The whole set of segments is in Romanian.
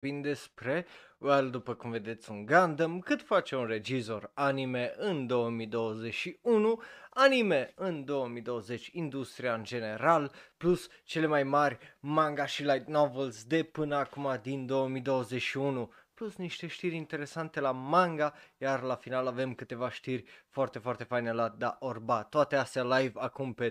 vorbim despre, well, după cum vedeți, un Gundam, cât face un regizor anime în 2021, anime în 2020, industria în general, plus cele mai mari manga și light novels de până acum din 2021 plus niște știri interesante la manga, iar la final avem câteva știri foarte, foarte faine la Da Orba. Toate astea live acum pe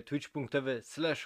twitch.tv slash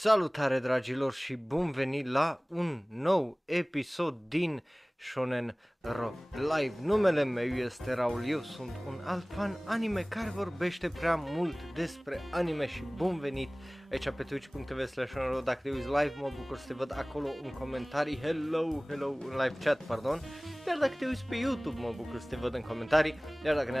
Salutare dragilor și bun venit la un nou episod din Shonen Ro Live. Numele meu este Raul, eu sunt un alt fan anime care vorbește prea mult despre anime și bun venit aici pe twitch.tv slash Dacă te uiți live mă bucur să te văd acolo în comentarii, hello, hello, în live chat, pardon. Iar dacă te uiți pe YouTube mă bucur să te văd în comentarii, iar dacă ne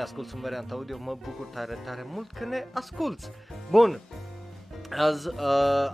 asculti în varianta audio mă bucur tare, tare mult că ne asculti. Bun, Azi uh,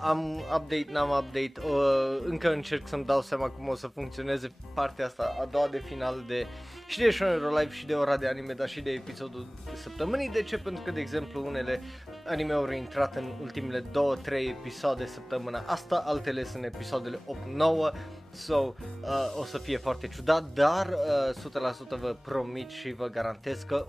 am update, n-am update, uh, încă încerc să-mi dau seama cum o să funcționeze partea asta a doua de final de și de Shonen Live și de ora de anime, dar și de episodul de săptămânii. De ce? Pentru că, de exemplu, unele anime au intrat în ultimele 2-3 episoade săptămâna asta, altele sunt episoadele 8-9, so uh, o să fie foarte ciudat, dar uh, 100% vă promit și vă garantez că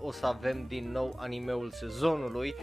o să avem din nou animeul sezonului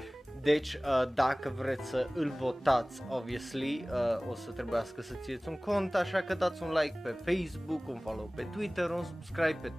deci, uh, dacă vreți să îl votați, obviously, uh, o să trebuiască să țineți un cont, așa că dați un like pe Facebook, un follow pe Twitter, un subscribe pe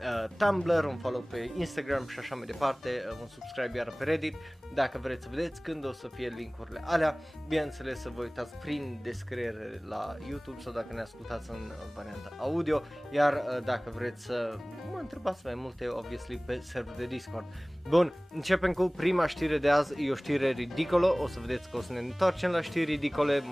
uh, Tumblr, un follow pe Instagram și așa mai departe, uh, un subscribe iar pe Reddit, dacă vreți să vedeți când o să fie linkurile alea, bineînțeles să vă uitați prin descriere la YouTube sau dacă ne ascultați în varianta audio, iar uh, dacă vreți să mă întrebați mai multe, obviously, pe server de Discord. Bun, începem cu prima știre de azi, e o știre ridicolă, o să vedeți că o să ne întoarcem la știri ridicole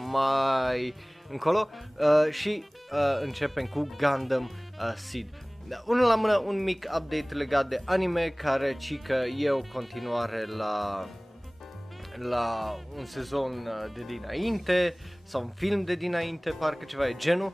mai încolo. Uh, și uh, începem cu Gundam uh, Seed. Da, unul la mână, un mic update legat de anime care cică e o continuare la la un sezon uh, de dinainte sau un film de dinainte, parcă ceva e genul,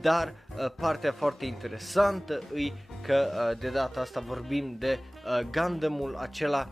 dar uh, partea foarte interesantă e că uh, de data asta vorbim de uh, Gundamul acela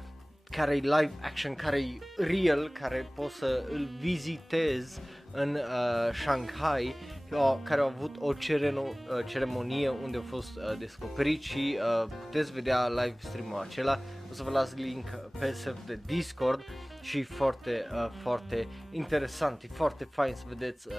care e live action, care e real, care poți să îl vizitezi în uh, Shanghai, uh, care au avut o cereno, uh, ceremonie unde au fost uh, descoperiți și uh, puteți vedea live stream-ul acela. O să vă las link pe server de Discord și foarte, uh, foarte interesant, e foarte fain să vedeți uh,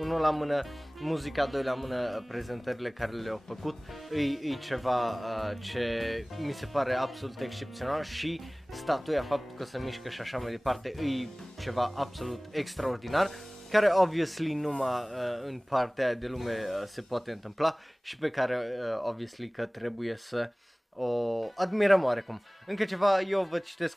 unul la mână muzica, doi la mână uh, prezentările care le-au făcut, e, e ceva uh, ce mi se pare absolut excepțional și statuia, faptul că se mișcă și așa mai departe, e ceva absolut extraordinar care obviously numai uh, în partea de lume uh, se poate întâmpla și pe care uh, obviously că trebuie să uh, o admirăm oarecum. Încă ceva, eu vă citesc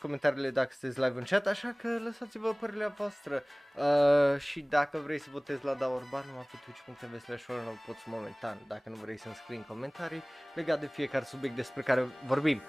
comentariile dacă sunteți live în chat, așa că lăsați-vă părerea voastră. Uh, și dacă vrei să votezi la Daorban, numai pe twitch.tv slash poți momentan, dacă nu vrei să-mi scrii în comentarii legat de fiecare subiect despre care vorbim.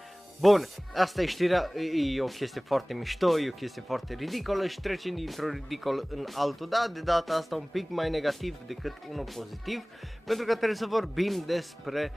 Bun, asta e știrea, e o chestie foarte mișto, e o chestie foarte ridicolă și trecem dintr-un ridicol în altul, da, de data asta un pic mai negativ decât unul pozitiv, pentru că trebuie să vorbim despre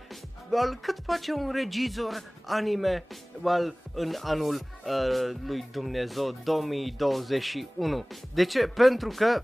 well, cât face un regizor anime well, în anul uh, lui Dumnezeu 2021. De ce? Pentru că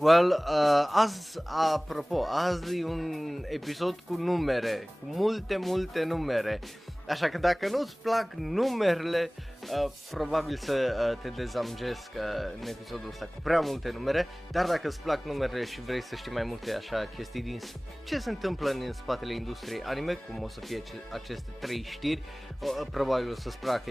Well, uh, azi, apropo, azi e un episod cu numere, cu multe, multe numere. Așa că dacă nu-ți plac numerele, uh, probabil să uh, te dezamgesc uh, în episodul ăsta cu prea multe numere, dar dacă îți plac numerele și vrei să știi mai multe așa chestii din ce se întâmplă în spatele industriei anime, cum o să fie aceste trei știri, uh, probabil o să-ți placă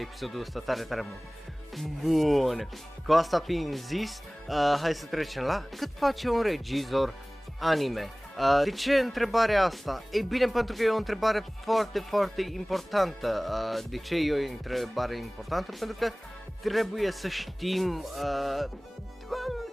episodul ăsta tare, tare mult. Bun, cu asta fiind zis, uh, hai să trecem la cât face un regizor anime. Uh, de ce întrebarea asta? Ei bine, pentru că e o întrebare foarte, foarte importantă. Uh, de ce e o întrebare importantă? Pentru că trebuie să știm uh,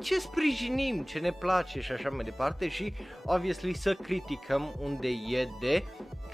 ce sprijinim, ce ne place și așa mai departe și, obviously, să criticăm unde e de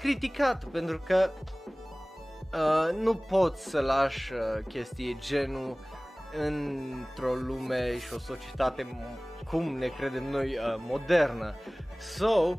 criticat, pentru că uh, nu poți să lași uh, chestii genul într-o lume și o societate cum ne credem noi uh, modernă. So, uh,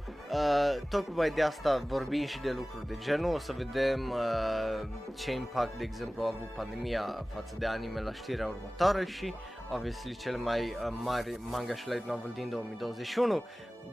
tocmai de asta vorbim și de lucruri de genul, o să vedem uh, ce impact, de exemplu, a avut pandemia față de anime la știrea următoare și, obviously, cele mai uh, mari manga și light novel din 2021,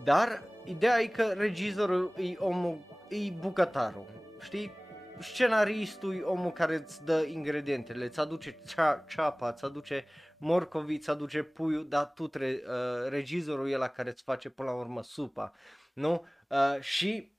dar ideea e că regizorul e omul, e bucătarul, știi? Scenaristul e omul care îți dă ingredientele, îți aduce cea, ceapa, îți aduce morcovița, aduce puiul, dar tu tre, uh, regizorul e la care îți face până la urmă supa, nu? Uh, și,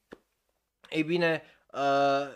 ei bine, uh,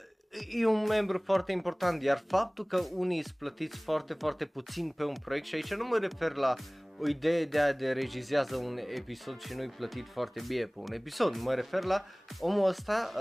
e un membru foarte important, iar faptul că unii sunt plătiți foarte, foarte puțin pe un proiect și aici nu mă refer la o idee de a de regizează un episod și nu-i plătit foarte bine pe un episod. Mă refer la omul ăsta,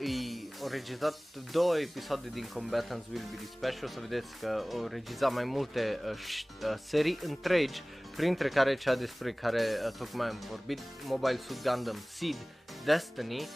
uh, e, o regizat două episoade din Combatants Will Be Dispatched, o să vedeți că o regizat mai multe uh, uh, serii întregi, printre care cea despre care uh, tocmai am vorbit, Mobile Suit Gundam Seed Destiny, uh,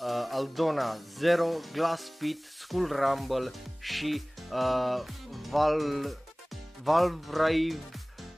uh, Aldona Zero, Glass Pit, Skull Rumble și uh, Val, Valve Rive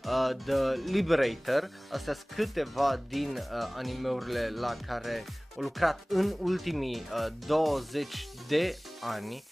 uh, The Liberator. Astea sunt câteva din uh, animeurile la care au lucrat în ultimii uh, 20 de ani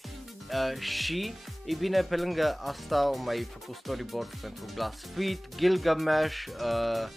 uh, și, e bine, pe lângă asta au mai făcut storyboard pentru Glass Feet, Gilgamesh, uh,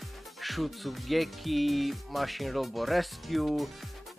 Shutsugeki, Machine Robo Rescue,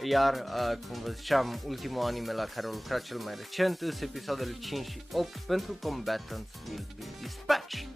iar, uh, cum vă ziceam, ultimul anime la care au lucrat cel mai recent sunt episoadele 5 și 8 pentru Combatants Will Be Dispatched.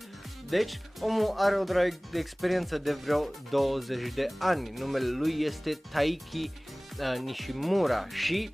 Deci, omul are o drag de experiență de vreo 20 de ani. Numele lui este Taiki uh, Nishimura și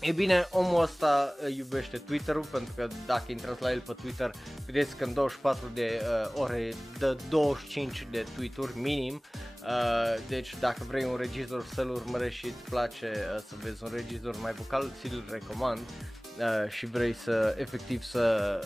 E bine, omul ăsta uh, iubește Twitter-ul pentru că dacă intrați la el pe Twitter vedeți că în 24 de uh, ore dă 25 de tweet-uri minim uh, deci dacă vrei un regizor să-l urmărești și îți place uh, să vezi un regizor mai vocal, ți-l recomand uh, și vrei să efectiv să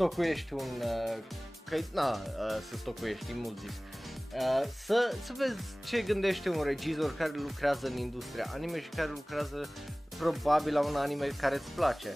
stocuiești un uh, că, na, uh, să stocuiești, mult zis. Uh, să, să vezi ce gândește un regizor care lucrează în industria anime și care lucrează probabil la un anime care îți place.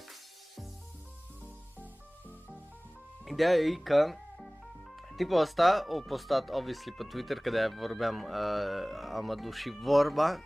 Ideea e că tipul ăsta a postat obviously pe Twitter, că de-aia vorbeam, uh, am adus și vorba,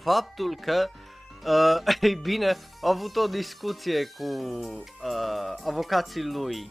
faptul că uh, ei bine, a avut o discuție cu uh, avocații lui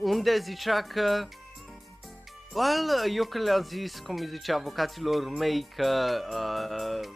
unde zicea că well, eu că le-am zis, cum îi zice avocaților mei că uh,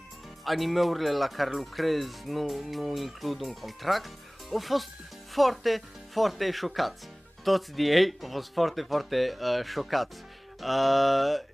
animeurile la care lucrez nu, nu includ un contract, au fost foarte, foarte șocați. Toți de ei au fost foarte, foarte uh, șocați. Uh,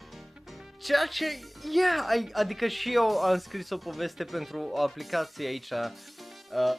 ceea ce, yeah, adică și eu am scris o poveste pentru o aplicație aici uh,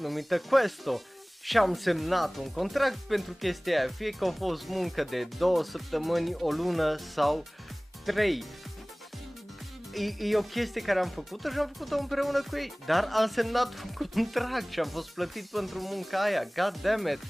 numită Questo și am semnat un contract pentru chestia aia, fie că a fost muncă de două săptămâni, o lună sau trei. E, e o chestie care am făcut-o și am făcut-o împreună cu ei, dar am semnat un contract și am fost plătit pentru munca aia, god damn it.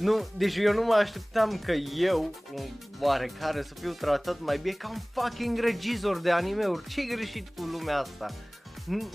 Nu, deci eu nu mă așteptam că eu, un oarecare, să fiu tratat mai bine ca un fucking regizor de animeuri. Ce-i greșit cu lumea asta?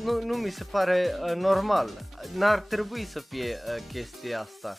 nu, nu mi se pare uh, normal. N-ar trebui să fie uh, chestia asta.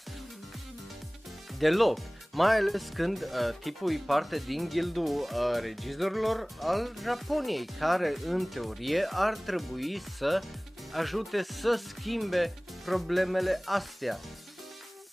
Deloc. Mai ales când uh, tipul e parte din gildul uh, regizorilor al Japoniei, care în teorie ar trebui să ajute să schimbe problemele astea.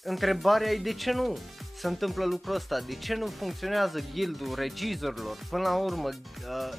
Întrebarea e de ce nu? Se întâmplă lucrul ăsta, de ce nu funcționează gildul regizorilor, până la urmă uh,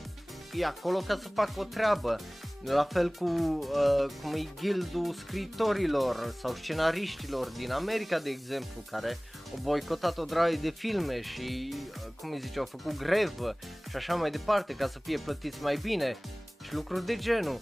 e acolo ca să facă o treabă, la fel cu uh, cum e gildul scritorilor sau scenariștilor din America, de exemplu, care au boicotat o draie de filme și, uh, cum îi zice, au făcut grevă și așa mai departe ca să fie plătiți mai bine și lucruri de genul.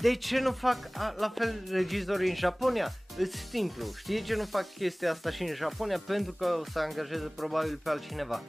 De ce nu fac a, la fel regizorii în Japonia? Îți simplu, știi de ce nu fac chestia asta și în Japonia? Pentru că o să angajeze probabil pe altcineva.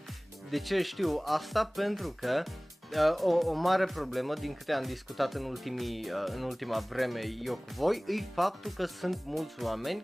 De ce știu asta? Pentru că uh, o, o mare problemă, din câte am discutat în, ultimii, uh, în ultima vreme eu cu voi, e faptul că sunt mulți oameni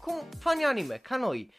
cum fani anime, ca noi,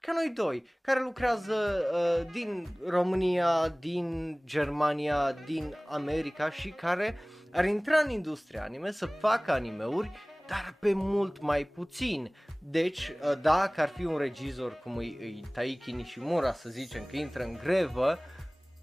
ca noi doi, care lucrează uh, din România, din Germania, din America și care ar intra în industria anime să facă animeuri dar pe mult mai puțin. Deci, uh, dacă ar fi un regizor cum e, e Taiki Nishimura, să zicem, că intră în grevă,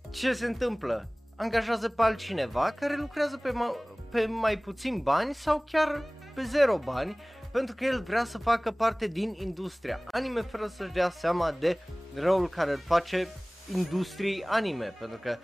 ce se întâmplă? Angajează pe altcineva care lucrează pe, mai, pe mai puțin bani sau chiar pe zero bani pentru că el vrea să facă parte din industria anime fără să-și dea seama de răul care îl face industriei anime, pentru că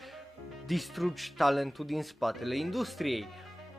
distrugi talentul din spatele industriei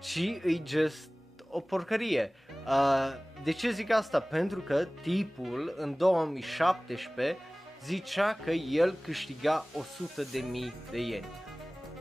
și îi just o porcărie. Uh, de ce zic asta? Pentru că tipul în 2017 zicea că el câștiga 100 de mii de ieni.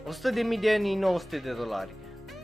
100 de mii de ieni 900 de dolari.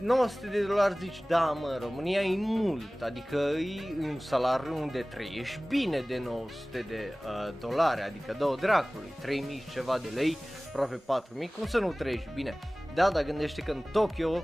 900 de dolari zici, da mă, în România e mult, adică e un salariu unde trăiești bine de 900 de uh, dolari, adică două dracului, 3000 și ceva de lei, aproape 4000, cum să nu trăiești bine? Da, dar gândește că în Tokyo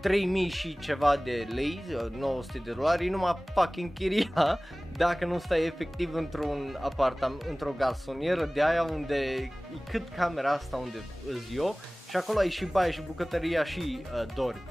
3000 și ceva de lei, 900 uh, de dolari, e numai fucking chiria dacă nu stai efectiv într-un apartament, într-o garsonieră de aia unde e cât camera asta unde îți eu și acolo ai și baie și bucătăria și uh, dormi.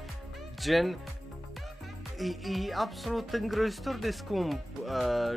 Gen, e, e absolut îngrozitor de scump uh,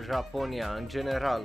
Japonia în general.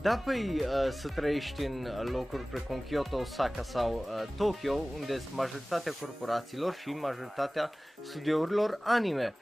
Da, păi uh, să trăiești în locuri precum Kyoto, Osaka sau uh, Tokyo, unde sunt majoritatea corporațiilor și majoritatea studiourilor anime.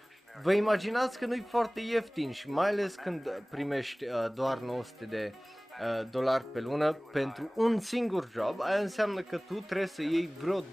Vă imaginați că nu-i foarte ieftin și mai ales când primești uh, doar 900 de uh, dolari pe lună pentru un singur job, aia înseamnă că tu trebuie să iei vreo 2-3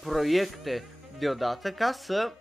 proiecte deodată ca să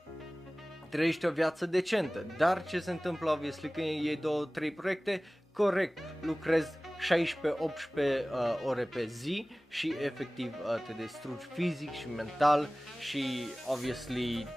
trăiești o viață decentă. Dar ce se întâmplă, obviously, când iei două, trei proiecte, corect, lucrezi 16-18 uh, ore pe zi și efectiv uh, te distrugi fizic și mental și obviously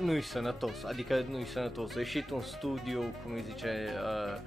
nu-i sănătos, adică nu-i sănătos, ieșit un studiu, cum îi zice, uh,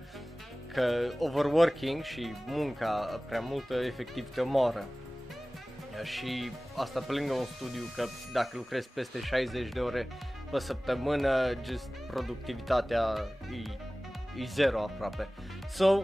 că overworking și munca prea multă efectiv te omoară și asta pe lângă un studiu că dacă lucrezi peste 60 de ore pe săptămână, just productivitatea e, e zero aproape. So,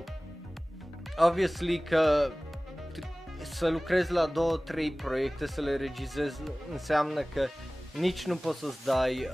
obviously că să lucrezi la 2-3 proiecte, să le regizezi, înseamnă că nici nu poți să-ți dai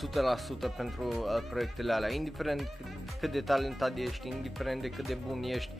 uh, 100% pentru uh, proiectele alea, indiferent cât, cât de talentat ești, indiferent de cât de bun ești,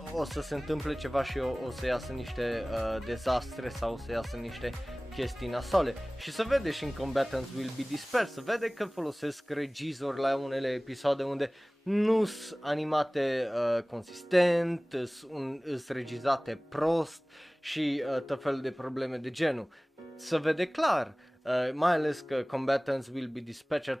o să se întâmple ceva și o, o să iasă niște uh, dezastre sau o să iasă niște chestii nasole. Și să vede și în Combatants Will Be Dispersed, să vede că folosesc regizori la unele episoade unde nu sunt animate uh, consistent, sunt regizate prost și uh, tot fel de probleme de genul. Să vede clar. Uh, mai ales că Combatants Will Be Dispatched ar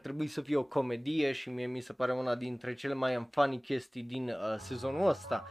trebui să fie o comedie și mie mi se pare una dintre cele mai funny chestii din uh, sezonul ăsta.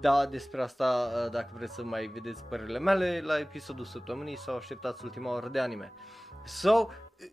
Da, despre asta, uh, dacă vreți să mai vedeți părerile mele, la episodul săptămânii sau așteptați ultima oră de anime. So,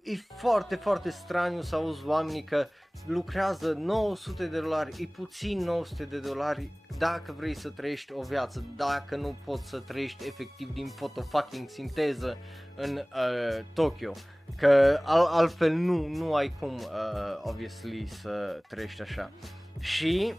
e foarte, foarte straniu să auzi oamenii că lucrează 900 de dolari, e puțin 900 de dolari dacă vrei să trăiești o viață, dacă nu poți să trăiești efectiv din fucking sinteză în uh, Tokyo. Că al- altfel nu, nu ai cum, uh, obviously, să trăiești așa. Și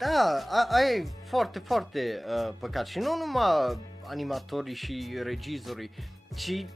da, aia e foarte, foarte uh, păcat și nu numai animatorii și regizorii, ci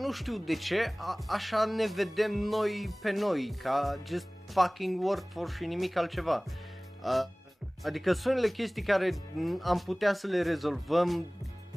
nu știu de ce, a, așa ne vedem noi pe noi, ca just fucking workforce și nimic altceva. Uh, adică sunt unele chestii care am putea să le rezolvăm,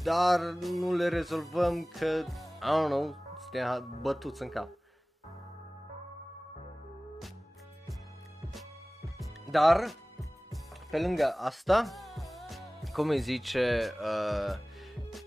dar nu le rezolvăm că, I don't know, suntem bătuți în cap. Dar pe lângă asta, cum îi zice, uh,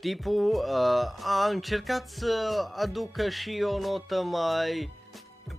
tipul uh, a încercat să aducă și o notă mai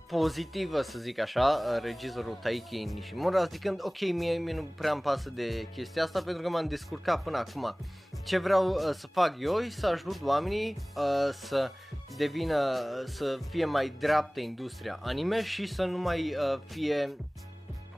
pozitivă, să zic așa, uh, regizorul Taiki Nishimura, zicând, ok, mie, mie nu prea îmi pasă de chestia asta pentru că m-am descurcat până acum. Ce vreau uh, să fac eu e să ajut oamenii uh, să devină, să fie mai dreaptă industria anime și să nu mai uh, fie,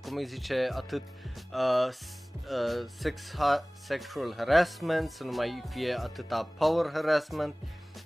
cum îi zice, atât uh, uh, sex ha- sexual harassment, să nu mai fie atâta power harassment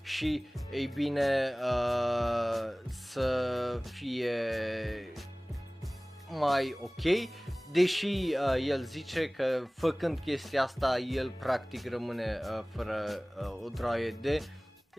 și, ei bine, uh, să fie mai ok, deși uh, el zice că făcând chestia asta el practic rămâne uh, fără uh, o draie de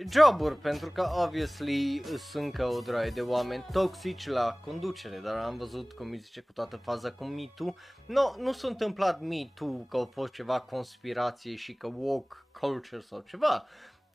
joburi, pentru că obviously sunt încă o draie de oameni toxici la conducere, dar am văzut cum îi zice cu toată faza cu Me Too. No, nu s-a întâmplat Me Too că a fost ceva conspirație și că woke culture sau ceva,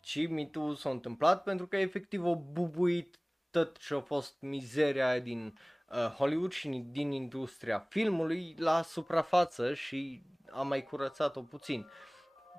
ci Me Too s-a întâmplat pentru că efectiv o bubuit tot ce a fost mizeria aia din uh, Hollywood și din industria filmului la suprafață și a mai curățat-o puțin.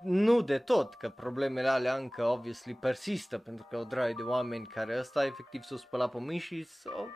Nu de tot, că problemele alea încă obviously persistă, pentru că o draie de oameni care ăsta efectiv s-o spăla pe mâini și s-o,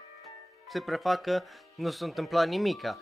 se prefac că nu s-a întâmplat nimica.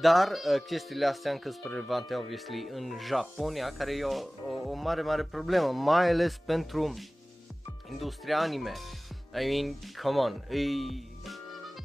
Dar uh, chestiile astea încă sunt relevante obviously în Japonia, care e o, o, o mare, mare problemă, mai ales pentru industria anime. I mean, come on, e,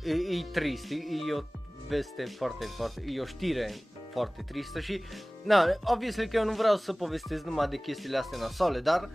e, e trist, e, e o veste foarte, foarte, e o știre foarte tristă și, na, obviously că eu nu vreau să povestesc numai de chestiile astea nasole, dar,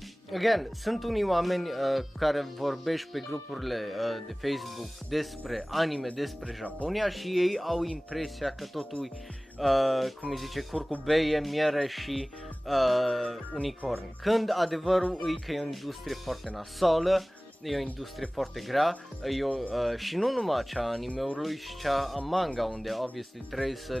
again, sunt unii oameni uh, care vorbești pe grupurile uh, de Facebook despre anime, despre Japonia și ei au impresia că totul, uh, cum îi zice, curcubeie, miere și uh, unicorn. Când adevărul e că e o industrie foarte nasolă, e o industrie foarte grea e o, uh, și nu numai cea a anime-ului și cea a manga unde obviously trebuie să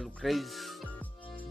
lucrezi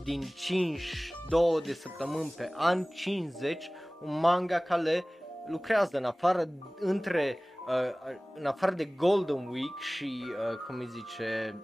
din 5, 2 de săptămâni pe an, 50, un manga care lucrează în afară între uh, în afară de Golden Week și uh, cum îi zice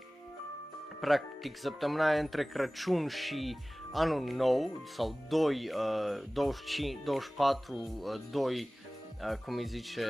practic săptămâna între Crăciun și anul nou sau 2 uh, 25 24 uh, 2 Uh, cum îi zice,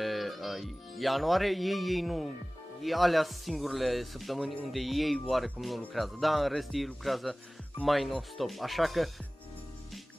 uh, ianuarie, ei, ei nu, e alea singurele săptămâni unde ei oarecum nu lucrează, da, în rest ei lucrează mai non-stop, așa că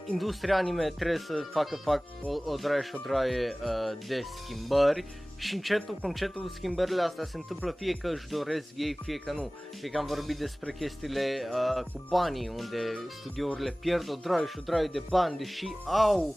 industria anime trebuie să facă fac o, o draie și o draie uh, de schimbări și încetul cu încetul schimbările astea se întâmplă fie că își doresc ei, fie că nu. Fie că am vorbit despre chestiile uh, cu banii, unde studiourile pierd o draie și o draie de bani, deși au uh,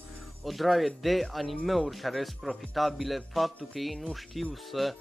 o draie de animeuri care sunt profitabile, faptul că ei nu știu să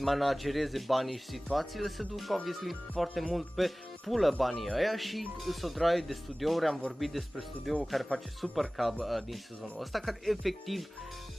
managereze banii și situațiile se duc obviously foarte mult pe pulă banii ăia și sunt o draie de studiouri, am vorbit despre studioul care face Super Cub uh, din sezonul ăsta, care efectiv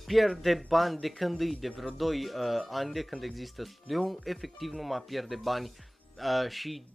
pierde bani de când îi, de vreo 2 uh, ani de când există studio, efectiv nu mai pierde bani uh, și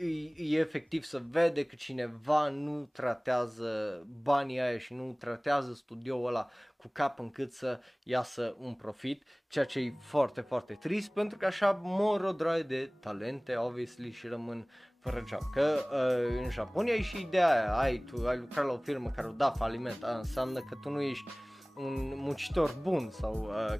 e, e efectiv să vede că cineva nu tratează banii aia și nu tratează studioul ăla cu cap încât să iasă un profit, ceea ce e foarte, foarte trist pentru că așa mor o draie de talente, obviously, și rămân fără job. Că uh, în Japonia e și ideea aia, ai, tu ai lucrat la o firmă care o da faliment, aia înseamnă că tu nu ești un muncitor bun sau uh,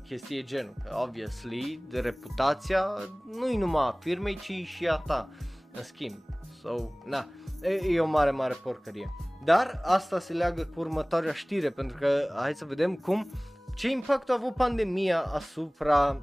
chestie genul, că obviously de reputația nu e numai a firmei, ci și a ta în schimb. So, na, e, e o mare, mare porcărie. Dar asta se leagă cu următoarea știre, pentru că hai să vedem cum, ce impact a avut pandemia asupra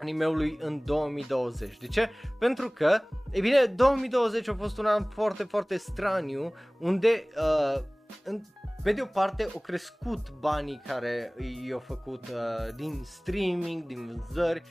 animeului în 2020. De ce? Pentru că, e bine, 2020 a fost un an foarte, foarte straniu, unde, uh, în, pe de o parte, au crescut banii care i-au făcut uh, din streaming, din vânzări,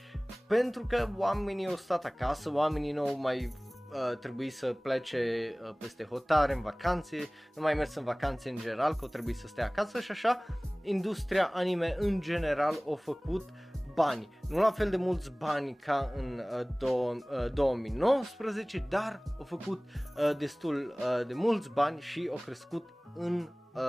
pentru că oamenii au stat acasă, oamenii nu au mai uh, trebuie să plece uh, peste hotare, în vacanțe, nu mai mers în vacanțe în general, că o trebuie să stea acasă și așa, industria anime în general a făcut bani. Nu la fel de mulți bani ca în uh, do- uh, 2019, dar au făcut uh, destul uh, de mulți bani și au crescut în uh,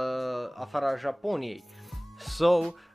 afara Japoniei. So, Uh,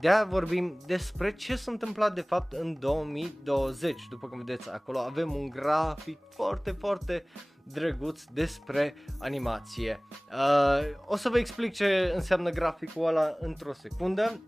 de-aia vorbim despre ce s-a întâmplat de fapt în 2020. După cum vedeți acolo avem un grafic foarte, foarte drăguț despre animație. Uh, o să vă explic ce înseamnă graficul ăla într-o secundă.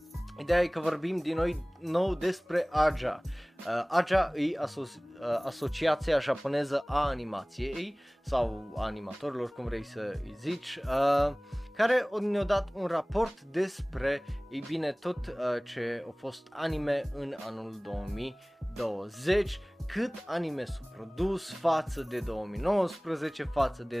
Ideea e că vorbim din noi nou despre AJA. Uh, AJA e aso- uh, Asociația Japoneză a Animației sau a animatorilor, cum vrei să îi zici. Uh, care ne-a dat un raport despre, ei bine, tot uh, ce a fost anime în anul 2020, cât anime s-a produs față de 2019, față de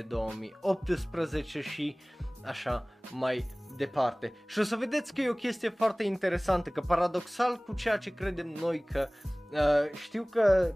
2018 și așa mai departe. Și o să vedeți că e o chestie foarte interesantă, că paradoxal cu ceea ce credem noi că Uh, știu că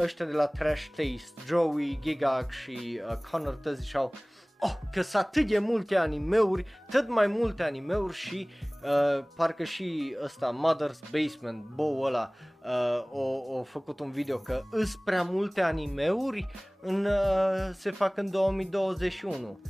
ăștia de la Trash Taste, Joey, Gigak și uh, Connor toți ziceau oh, că sunt atât de multe animeuri, tot mai multe animeuri și uh, parcă și ăsta, Mother's Basement, Bo ăla, uh, o, o făcut un video că îs prea multe animeuri în, uh, se fac în 2021.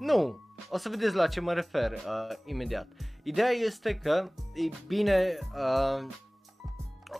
Nu, o să vedeți la ce mă refer uh, imediat. Ideea este că, e bine, uh,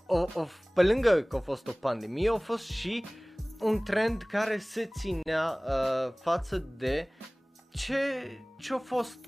o, o, pe lângă că a fost o pandemie, a fost și un trend care se ținea uh, față de ce, ce a fost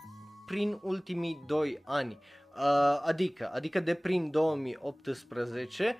prin ultimii 2 ani. Uh, adică, adică de prin 2018,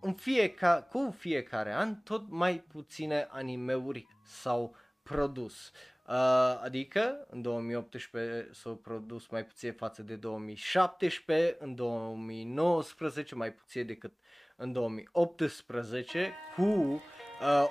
în fiecare, cu fiecare an, tot mai puține animeuri s-au produs. Uh, adică în 2018 s-au produs mai puțin față de 2017, în 2019 mai puțin decât în 2018 cu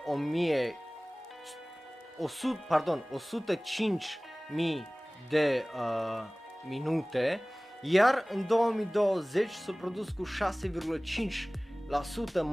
uh, 1000 100, pardon, 105 mii de uh, minute, iar în 2020 s-a produs cu 6,5%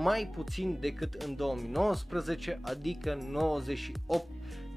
mai puțin decât în 2019, adică 98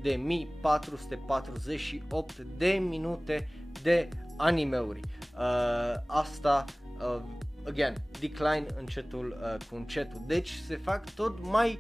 de 1448 de minute de animeuri. Uh, asta, uh, again, decline încetul uh, cu încetul. Deci se fac tot mai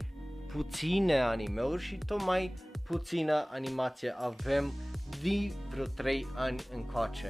puține animeuri și tot mai puțină animație avem de vreo 3 ani încoace,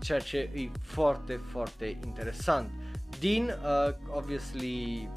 ceea ce e foarte, foarte interesant. Din, uh, obviously,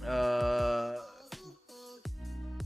uh,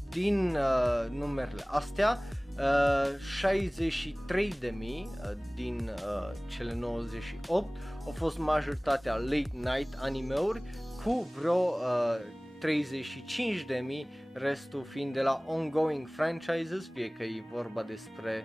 din uh, numerele astea, uh, 63 de mii uh, din uh, cele 98 au fost majoritatea late night animeuri cu vreo uh, 35 de mii, restul fiind de la ongoing franchises, fie că e vorba despre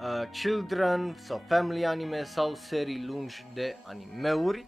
uh, children sau family anime sau serii lungi de animeuri,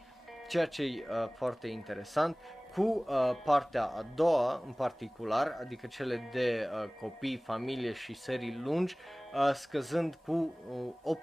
ceea ce e uh, foarte interesant cu uh, partea a doua în particular, adică cele de uh, copii, familie și serii lungi, uh, scăzând cu uh,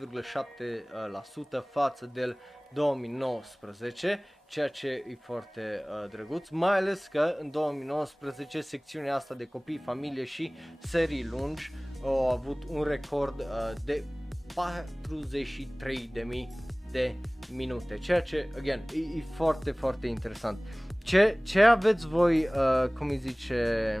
18,7% față de 2019, ceea ce e foarte uh, drăguț, mai ales că în 2019 secțiunea asta de copii, familie și serii lungi au avut un record uh, de 43.000 de minute, ceea ce, again, e, e foarte, foarte interesant. Ce, ce aveți voi, uh, cum îi zice,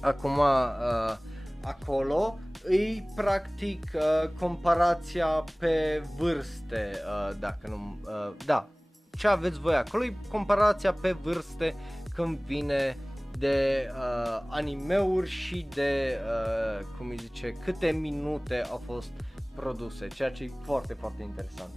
acum uh, acolo, e practic uh, comparația pe vârste, uh, dacă nu, uh, da, ce aveți voi acolo? E comparația pe vârste când vine de uh, animeuri și de, uh, cum îi zice, câte minute au fost produse, ceea ce e foarte, foarte interesant.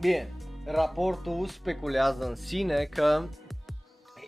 Bine, raportul speculează în sine că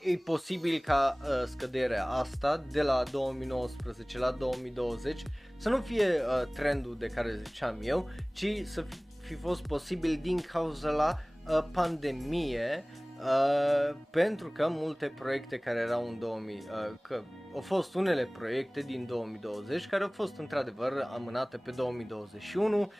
e posibil ca uh, scăderea asta de la 2019 la 2020 să nu fie uh, trendul de care ziceam eu, ci să fi fost posibil din cauza la uh, pandemie Uh, pentru că multe proiecte care erau în 2000, uh, că au fost unele proiecte din 2020 care au fost într-adevăr amânate pe 2021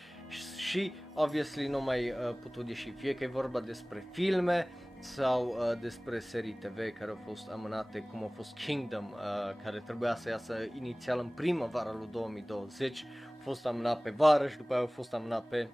și obviously nu mai uh, putut ieși, fie că e vorba despre filme sau uh, despre serii TV care au fost amânate, cum a fost Kingdom, uh, care trebuia să iasă inițial în primăvara lui 2020, a fost amânat pe vară și după aia a fost amânat pe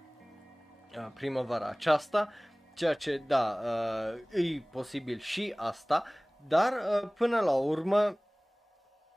uh, primăvara aceasta, ceea ce, da, uh, e posibil și asta, dar uh, până la urmă,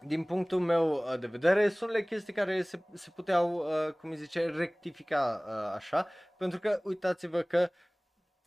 din punctul meu uh, de vedere, sunt le chestii care se, se puteau, uh, cum îi zice, rectifica uh, așa, pentru că uitați-vă că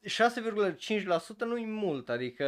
6,5% nu e mult, adică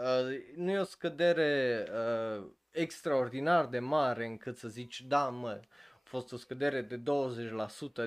uh, nu e o scădere uh, extraordinar de mare încât să zici, da mă, a fost o scădere de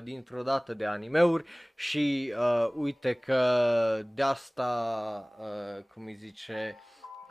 20% dintr-o dată de animeuri și uh, uite că de asta, uh, cum îi zice,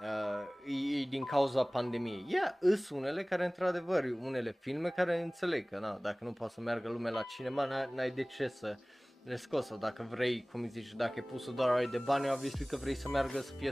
uh, e, e din cauza pandemiei. Ia, yeah, îs unele care într-adevăr, unele filme care înțeleg că na, dacă nu poate să meargă lumea la cinema, n-ai, n-ai de ce să le scos sau dacă vrei, cum zici, dacă e pus doar ai de bani, obviously că vrei să meargă să fie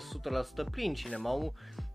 100% plin cinema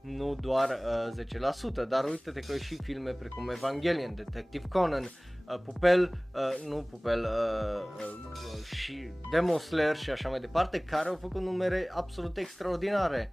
nu doar uh, 10%, dar uite-te că și filme precum Evangelion, Detective Conan, uh, Pupel, uh, nu Pupel, uh, uh, și Demon Slayer și așa mai departe, care au făcut numere absolut extraordinare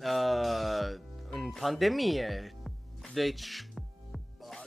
uh, în pandemie. Deci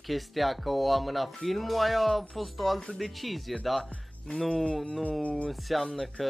chestia că o amâna filmul, aia a fost o altă decizie, dar nu, nu înseamnă că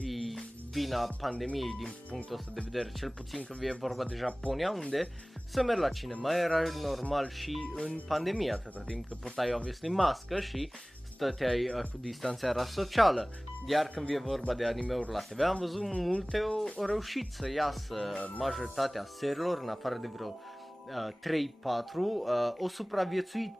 e vina pandemiei din punctul ăsta de vedere, cel puțin când e vorba de Japonia, unde să merg la cinema era normal și în pandemie atâta timp că purtai obviously mască și stăteai uh, cu distanțarea socială. Iar când e vorba de anime-uri la TV, am văzut multe o, o reușit să iasă majoritatea serilor, în afară de vreo uh, 3-4, uh, o supraviețuit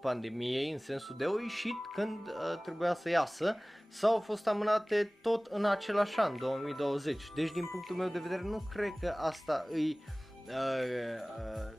pandemiei în sensul de au ieșit când uh, trebuia să iasă sau au fost amânate tot în același an, 2020. Deci din punctul meu de vedere nu cred că asta îi uh, uh,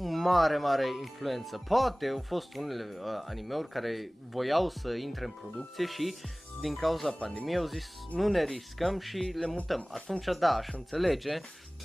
mare, mare influență. Poate au fost unele uh, animeuri care voiau să intre în producție și din cauza pandemiei au zis nu ne riscăm și le mutăm. Atunci da, aș înțelege,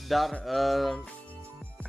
dar uh,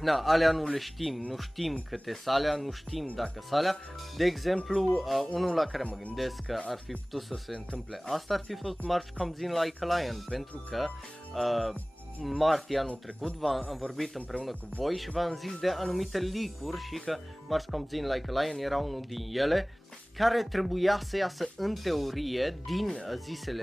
na, alea nu le știm, nu știm câte salea, nu știm dacă salea. De exemplu, uh, unul la care mă gândesc că ar fi putut să se întâmple asta ar fi fost March Comes In Like a Lion, pentru că uh, martie anul trecut am vorbit împreună cu voi și v-am zis de anumite leak-uri și că March Comes In Like a Lion era unul din ele care trebuia să iasă în teorie din zisele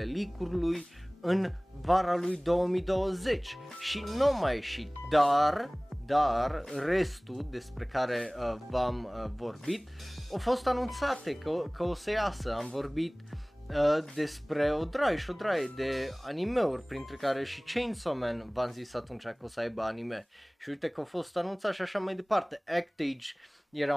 leak-ului în vara lui 2020 și nu mai ieșit, dar dar restul despre care uh, v-am uh, vorbit au fost anunțate că, că o să iasă. Am vorbit uh, despre o draie și o draie de animeuri, printre care și Chainsaw Man v-am zis atunci că o să aibă anime. Și uite că a fost anunțat și așa mai departe. Actage era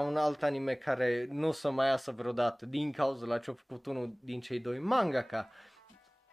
un alt anime care nu o să mai iasă vreodată din cauza la ce a făcut unul din cei doi mangaka.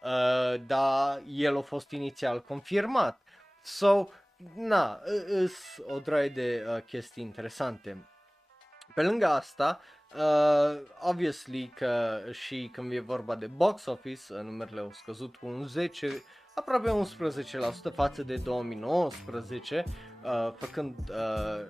Uh, dar el a fost inițial confirmat. So, na, îs o draie de uh, chestii interesante. Pe lângă asta, uh, obviously că și când e vorba de box office, uh, numerele au scăzut cu un 10, aproape 11% față de 2019, uh, făcând uh,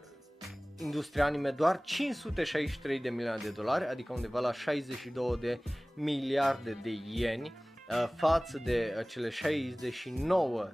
industria anime doar 563 de milioane de dolari, adică undeva la 62 de miliarde de ieni, uh, față de uh, cele 69,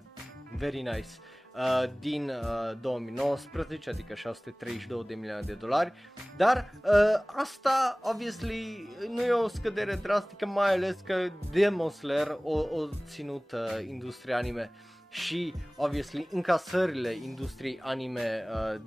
very nice, uh, din uh, 2019, adică 632 de milioane de dolari, dar uh, asta, obviously, nu e o scădere drastică, mai ales că Demon Slayer o, o ținut uh, industria anime și, obviously, încasările industriei anime uh,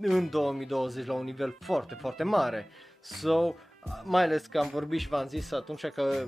în 2020 la un nivel foarte, foarte mare. So, uh, mai ales că am vorbit și v-am zis atunci că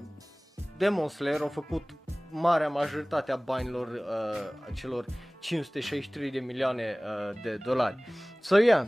Demon Slayer a făcut marea majoritate a banilor uh, celor 563 de milioane uh, de dolari. So, yeah,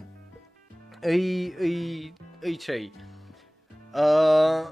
îi, îi, îi cei. Uh,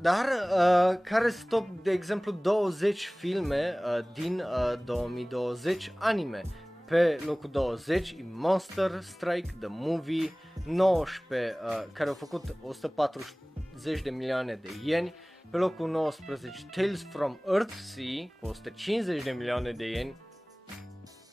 dar uh, care stop, de exemplu, 20 filme uh, din uh, 2020 anime. Pe locul 20 e Monster Strike, The Movie, 19 uh, care au făcut 140 de milioane de ieni, pe locul 19 Tales from Earthsea cu 150 de milioane de ieni.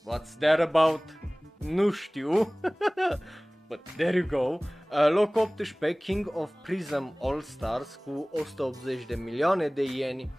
What's that about? Nu știu. But there you go. Uh, loc 18 King of Prism All Stars cu 180 de milioane de ieni.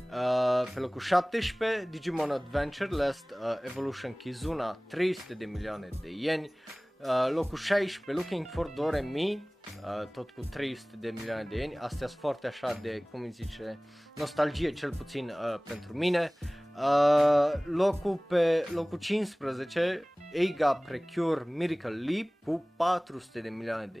Uh, pe locul 17 Digimon Adventure Last uh, Evolution Kizuna 300 de milioane de ieni. Uh, locul 16 Looking for Doremi uh, tot cu 300 de milioane de ieni. Astea sunt foarte așa de, cum îi zice, nostalgie cel puțin uh, pentru mine. Uh, locul pe locul 15 Eiga Precure Miracle Leap cu 400 de milioane de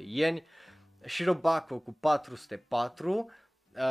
ieni. Shirobako cu 404. Uh,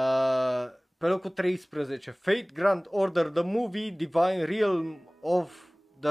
pe locul 13 Fate Grand Order The Movie Divine Realm of the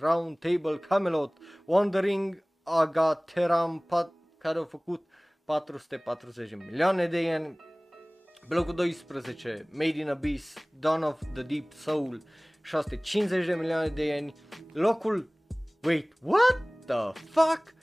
Round Table Camelot Wandering Agateram Pat care au făcut 440 milioane de ieni. Pe locul 12, Made in Abyss, Dawn of the Deep Soul, 650 de milioane de ieni. Locul, wait, what the fuck?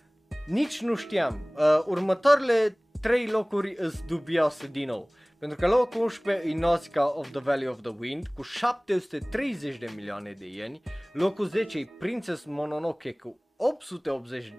Nici nu știam. Uh, următoarele 3 locuri îs dubioase din nou. Pentru că locul 11 e Nausicaa of the Valley of the Wind cu 730 de milioane de ieni. Locul 10 e Princess Mononoke cu 880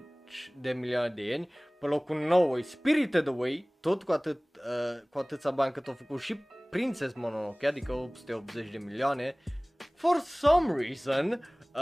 de milioane de ieni. Pe locul 9 e Spirited Away, tot cu, atât, uh, cu atâția bani cât au făcut și Princess Mononoke, adică 880 de milioane. For some reason, Uh,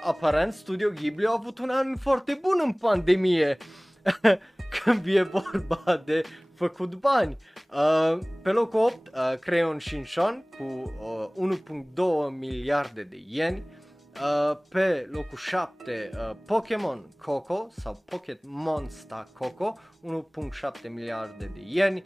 aparent, Studio Ghibli a avut un an foarte bun în pandemie când e vorba de făcut bani. Uh, pe locul 8, uh, Crayon Shinshan cu uh, 1.2 miliarde de ieni. Uh, pe locul 7, uh, Pokémon Coco sau Pocket Monster Coco, 1.7 miliarde de ieni.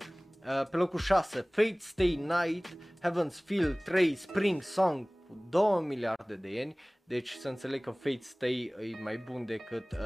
Uh, pe locul 6, Fate Stay Night, Heaven's Feel 3, Spring Song cu 2 miliarde de ieni. Deci să înțeleg că Fate Stay e mai bun decât uh,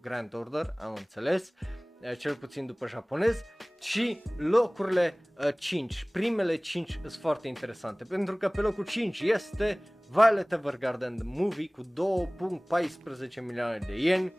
Grand Order, am înțeles. Uh, cel puțin după japonez și locurile uh, 5, primele 5 sunt foarte interesante pentru că pe locul 5 este Violet Evergarden The Movie cu 2.14 milioane de ieni,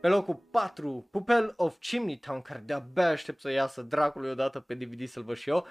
pe locul 4, Pupel of Chimney Town, care de-abia aștept să iasă dracului odată pe DVD să-l văd și eu,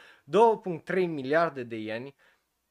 2.3 miliarde de ieni.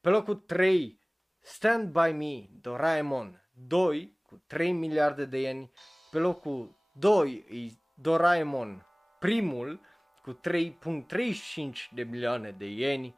Pe locul 3, Stand By Me, Doraemon 2, cu 3 miliarde de ieni. Pe locul 2 e Doraemon primul, cu 3.35 de milioane de ieni.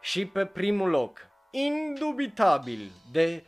Și pe primul loc, indubitabil, de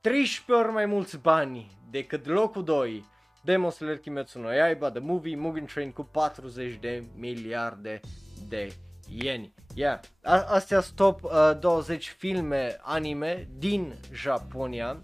13 ori mai mulți bani decât locul 2, Demon Slayer Kimetsu no Yaiba, The Movie, Mugen Train cu 40 de miliarde de ieni. Yeah. A- astea sunt top uh, 20 filme anime din Japonia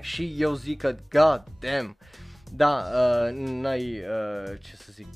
și eu zic că god damn, da, uh, n-ai uh, ce să zic,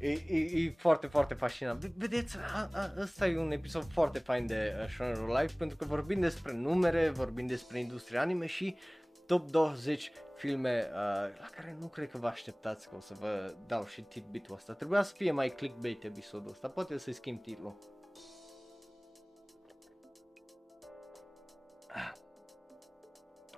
E, e, e foarte, foarte fascinant. Vedeți, a, a, ăsta e un episod foarte fain de uh, Shonen Live pentru că vorbim despre numere, vorbim despre industria anime și top 20 filme uh, la care nu cred că vă așteptați că o să vă dau și tidbit-ul ăsta. Trebuia să fie mai clickbait episodul ăsta, poate să-i schimb titlul.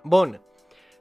Bun.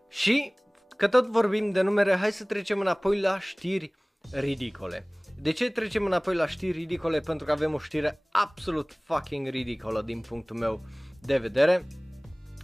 Și că tot vorbim de numere, hai să trecem înapoi la știri ridicole. De ce trecem înapoi la știri ridicole? Pentru că avem o știre absolut fucking ridicolă din punctul meu de vedere,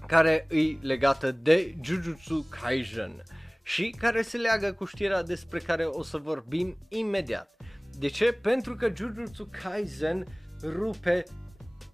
care e legată de Jujutsu Kaisen și care se leagă cu știrea despre care o să vorbim imediat. De ce? Pentru că Jujutsu Kaisen rupe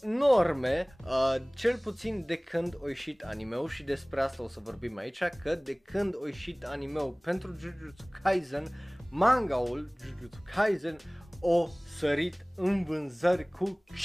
norme, uh, cel puțin de când o ieșit anime și despre asta o să vorbim aici, că de când o ieșit anime pentru Jujutsu Kaisen, mangaul Jujutsu Kaisen o sărit în vânzări cu 590%,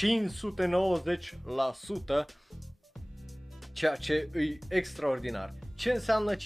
ceea ce e extraordinar. Ce înseamnă 590%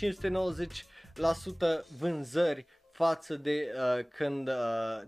vânzări față de uh, când uh,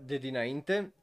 de dinainte?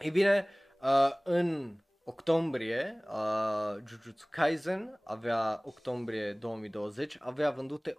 Ei bine, uh, în octombrie, uh, Jujutsu Kaisen avea octombrie 2020, avea vândute 8.5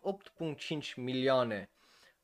milioane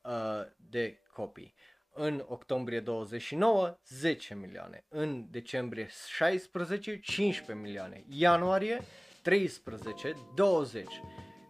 uh, de copii. În octombrie 29, 10 milioane. În decembrie 16, 15 milioane. Ianuarie 13, 20.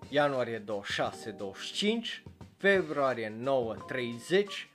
Ianuarie 26, 25. Februarie 9, 30.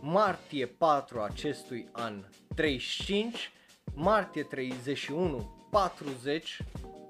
Martie 4 acestui an 35. Martie 31, 40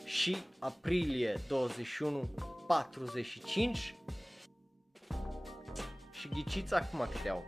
și aprilie 21, 45 și ghiciți acum câte au.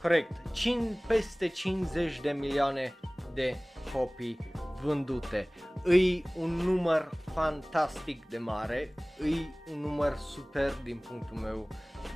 Corect, 5, peste 50 de milioane de copii vândute. Îi un număr fantastic de mare, îi un număr super din punctul meu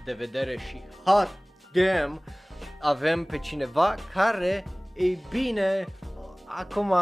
de vedere și hot damn avem pe cineva care, ei bine, acum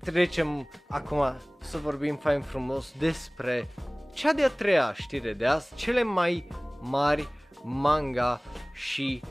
trecem acum să vorbim fain frumos despre cea de-a treia știre de azi, cele mai mari manga și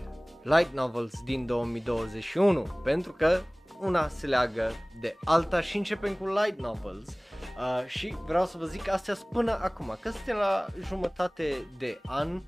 light novels din 2021, pentru că una se leagă de alta și începem cu light novels uh, și vreau să vă zic că astea până acum, că suntem la jumătate de an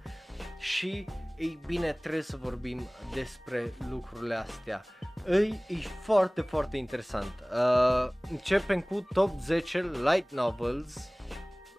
și ei bine trebuie să vorbim despre lucrurile astea. Îi, e foarte, foarte interesant. Uh, începem cu top 10 light novels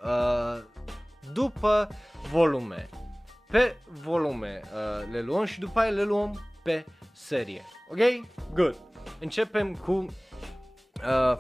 uh, după volume pe volume uh, le luăm și după aia le luăm pe serie. Ok? Good. Începem cu uh,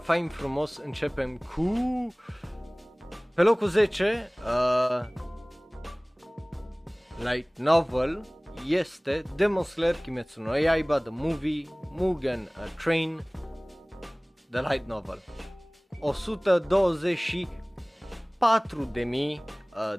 fain frumos, începem cu pe locul 10 uh, light novel este Demon Slayer Kimetsu no Yaiba The Movie Mugen uh, Train The Light Novel. 124.000 uh,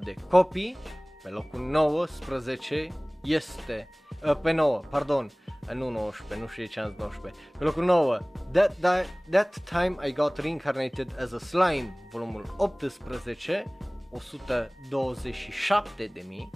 de copii, pe locul 19 este, uh, pe 9, pardon, uh, nu 19, nu știu de ce am 19, pe locul 9, that, that, that Time I Got Reincarnated as a Slime, volumul 18, 127 de mii,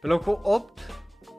pe locul 8,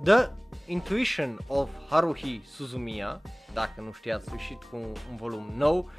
The Intuition of Haruhi Suzumiya, dacă nu știați, ieșit cu un volum nou,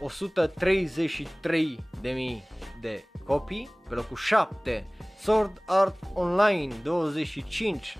133 de mii de copii, pe locul 7, Sword Art Online 25,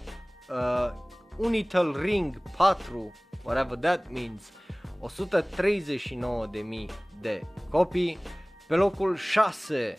uh, Unital Ring 4, whatever that means, 139 de mii de copii, pe locul 6,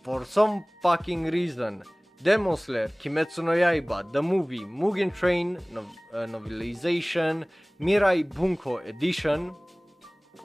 for some fucking reason, Demon Slayer, Kimetsu no Yaiba, The Movie, Mugen Train, no- uh, Novelization, Mirai Bunko Edition,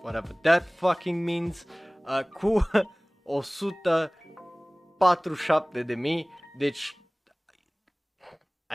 whatever that fucking means, uh, cu 147 de mii, deci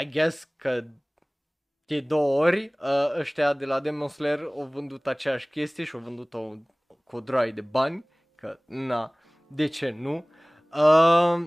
I guess că de două ori uh, ăștia de la Demon Slayer au vândut aceeași chestie și au vândut-o cu o droaie de bani, că na, de ce nu? Uh,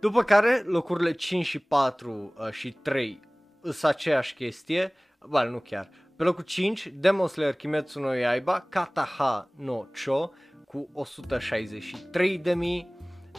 după care locurile 5 și 4 uh, și 3 sunt aceeași chestie, bă, nu chiar. Pe locul 5, Demon Slayer Kimetsu no Yaiba, Kataha no Cho cu 163 de mii.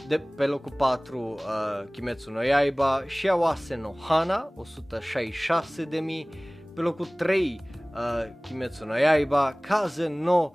De pe locul 4, uh, Kimetsu no Yaiba, Shiawase no Hana, 166 de mii. Pe locul 3, uh, Kimetsu no Yaiba, Kaze no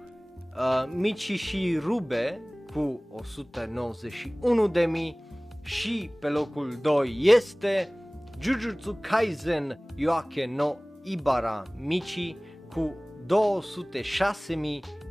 uh, Michishi Rube cu 191 de mii și pe locul 2 este Jujutsu Kaisen Yoake no Ibara Michi cu 206.000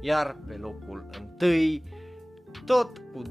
iar pe locul 1 tot cu 235.000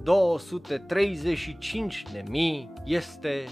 este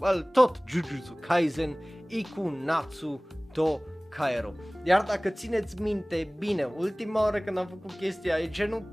well, tot Jujutsu Kaisen Iku Natsu to Kaero. Iar dacă țineți minte bine, ultima oară când am făcut chestia e genul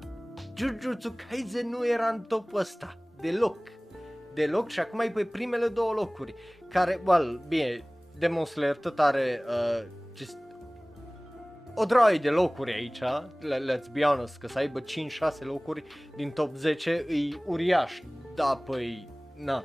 Jujutsu Kaisen nu era în topul ăsta deloc deloc și acum e pe primele două locuri care, well, bine, Demon Slayer tot are uh, just o droaie de locuri aici, let's be honest, că să aibă 5-6 locuri din top 10 e uriaș, da, păi, na.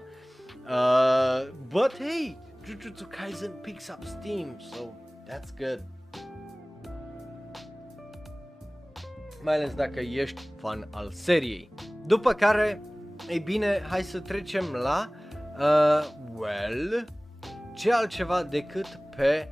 Uh, but hey, Jujutsu Kaisen picks up steam, so that's good. Mai ales dacă ești fan al seriei. După care, ei bine, hai să trecem la, uh, well, ce altceva decât pe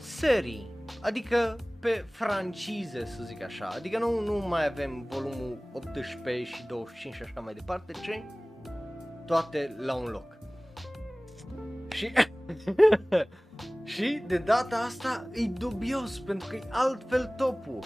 serii, adică pe francize, să zic așa. Adică nu, nu mai avem volumul 18 și 25 și așa mai departe, ci toate la un loc. Și, și de data asta e dubios, pentru că e altfel topul.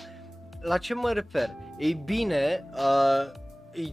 La ce mă refer? Ei bine, uh, e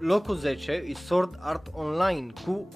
locul 10 e Sword Art Online cu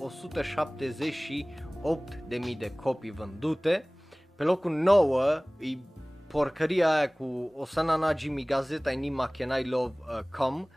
178.000 de copii vândute. Pe locul 9 e porcăria aia cu Osana Najimi Gazeta Ni Makenai Love uh, Com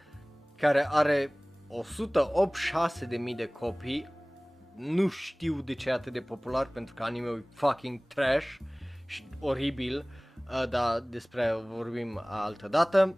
care are 186.000 de copii. Nu știu de ce e atât de popular pentru că anime e fucking trash și oribil, uh, dar despre aia vorbim altă dată.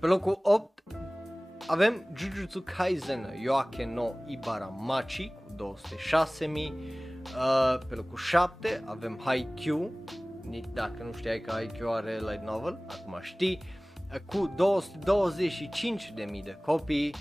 Pe locul 8 avem Jujutsu Kaisen Yoake no Ibaramachi cu 206.000 uh, Pe locul 7 avem Haikyuu Dacă nu știai că Haikyuu are light novel, acum știi uh, Cu 225.000 de copii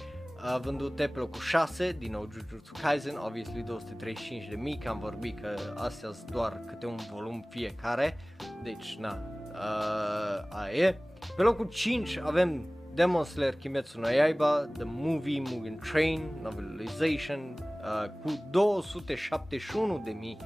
uh, vândute pe locul 6, din nou Jujutsu Kaisen, obviously 235 de mii, că am vorbit că astea sunt doar câte un volum fiecare, deci na, uh, aia e. Pe locul 5 avem Demon Slayer Kimetsu no Yaiba, The Movie Mugen Train, Novelization, uh, cu 271.000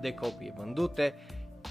de copii vândute.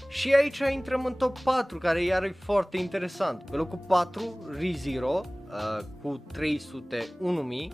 Și aici intrăm în top 4, care iar e foarte interesant. Pe locul 4, ReZero, uh, cu 301.000.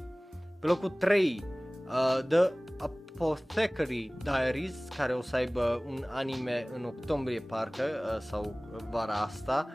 Pe locul 3, uh, The Apothecary Diaries, care o să aibă un anime în octombrie parcă, uh, sau vara asta,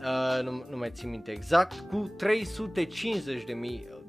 uh, nu, nu mai țin minte exact, cu 350.000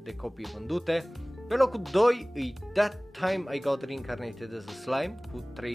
de copii vândute. Pe locul 2 e That Time I Got Reincarnated as a Slime cu 378.000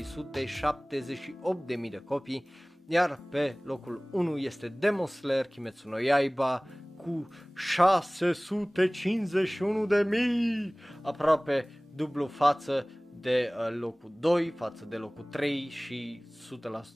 de copii. iar pe locul 1 este Demon Slayer Kimetsu no Yaiba cu 651 de mii, aproape dublu față de uh, locul 2, față de locul 3 și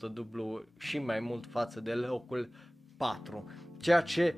100% dublu și mai mult față de locul 4. Ceea ce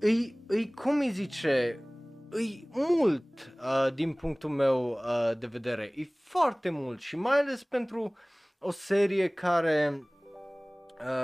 îi, îi cum îi zice, îi mult uh, din punctul meu uh, de vedere, e foarte mult și mai ales pentru o serie care,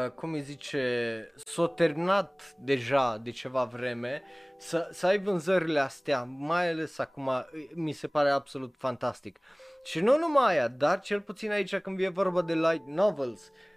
uh, cum îi zice, s-a terminat deja de ceva vreme, să, să ai vânzările astea, mai ales acum, mi se pare absolut fantastic. Și nu numai aia, dar cel puțin aici când e vorba de light novels, uh,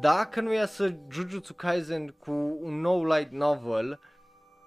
dacă nu iasă Jujutsu Kaisen cu un nou light novel, uh,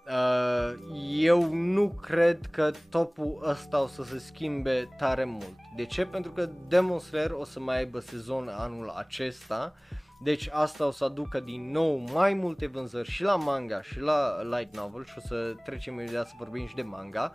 Uh, eu nu cred că topul ăsta o să se schimbe tare mult. De ce? Pentru că Demon Slayer o să mai aibă sezon anul acesta, deci asta o să aducă din nou mai multe vânzări și la manga și la light novel și o să trecem imediat să vorbim și de manga.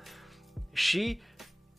Și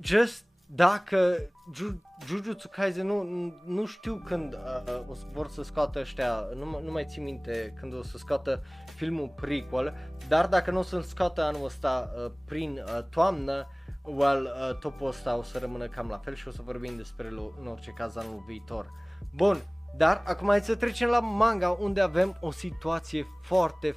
just dacă Ju- Jujutsu Kaisen nu, nu știu când uh, o să vor să scoată ăștia, nu, nu mai țin minte când o să scoată filmul prequel, dar dacă nu o să-l scoată anul ăsta uh, prin uh, toamnă, well, uh, topul ăsta o să rămână cam la fel și o să vorbim despre el în orice caz anul viitor. Bun, dar acum hai să trecem la manga unde avem o situație foarte,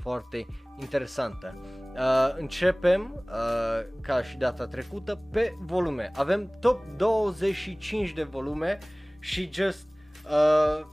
foarte interesantă. Uh, începem, uh, ca și data trecută, pe volume. Avem top 25 de volume și just uh,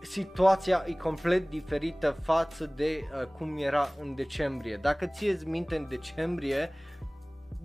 situația e complet diferită față de uh, cum era în decembrie. Dacă ți minte în decembrie,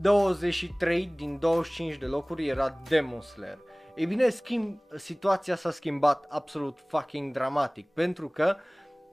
23 din 25 de locuri era Demon Slayer. Ei bine, schimb, situația s-a schimbat absolut fucking dramatic pentru că,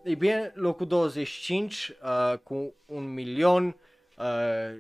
ei bine, locul 25 uh, cu un milion uh,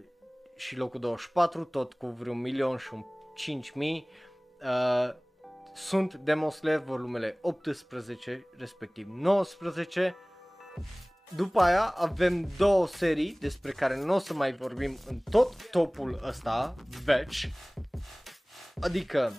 și locul 24 tot cu vreun milion și un 5 mii uh, sunt Demon Slayer volumele 18 respectiv 19 după aia avem două serii despre care nu o să mai vorbim în tot topul ăsta, veci, adică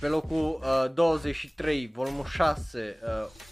pe locul uh, 23, volumul 6,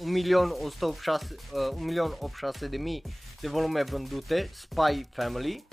uh, 1.186.000 uh, de mii de volume vândute, Spy Family.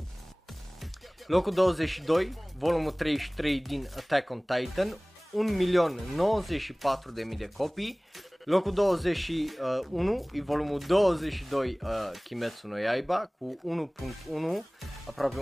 Locul 22, volumul 33 din Attack on Titan, 1.094.000 de copii. Locul 21 e volumul 22 uh, Kimetsu no Yaiba cu 1.1, aproape 1.2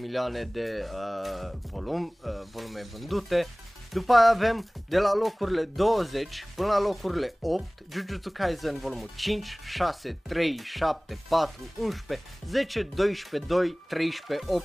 milioane de uh, volum, uh, volume vândute. După aia avem de la locurile 20 până la locurile 8 Jujutsu Kaisen volumul 5, 6, 3, 7, 4, 11, 10, 12, 2, 13, 8,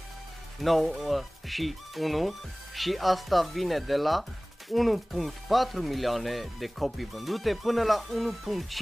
9 și 1 și asta vine de la 1.4 milioane de copii vândute până la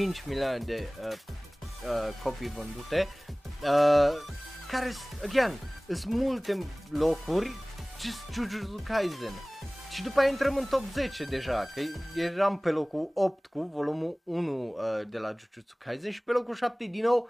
1.5 milioane de uh, uh, copii vândute uh, care, again, sunt multe locuri just Jujutsu Kaisen și după aia intrăm în top 10 deja, că eram pe locul 8 cu volumul 1 uh, de la Jujutsu Kaisen și pe locul 7 din nou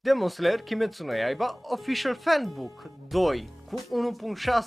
Demon Slayer Kimetsu no Yaiba Official Fanbook 2 cu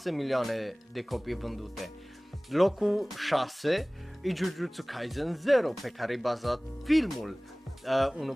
1.6 milioane de copii vândute. Locul 6 e Jujutsu Kaisen 0 pe care e bazat filmul uh,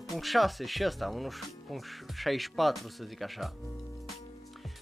1.6 și ăsta 1.64 să zic așa.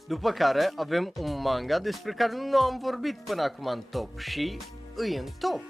După care avem un manga despre care nu am vorbit până acum în top și îi în top.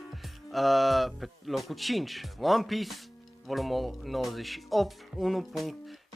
Uh, pe locul 5, One Piece, volumul 98,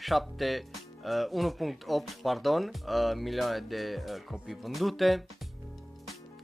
1.7 uh, 1.8 pardon, uh, milioane de uh, copii vândute.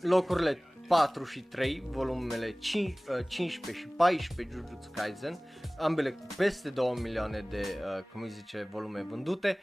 Locurile 4 și 3, volumele 5, uh, 15 și 14 Jujutsu Kaisen, ambele cu peste 2 milioane de, uh, cum îi zice, volume vândute.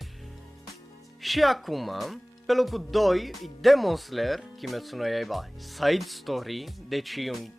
Și acum, pe locul 2 e Demon Slayer, Kimetsu no Yaiba Side Story, deci e un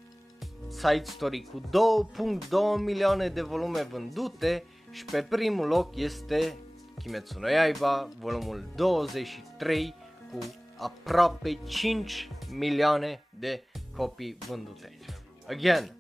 side story cu 2.2 milioane de volume vândute și pe primul loc este Kimetsu no Yaiba, volumul 23 cu aproape 5 milioane de copii vândute. Again,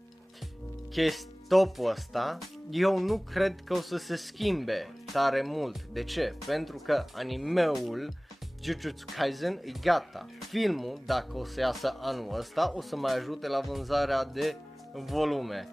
chest topul ăsta, eu nu cred că o să se schimbe tare mult. De ce? Pentru că animeul Jujutsu Kaisen e gata. Filmul, dacă o să iasă anul ăsta, o să mai ajute la vânzarea de volume.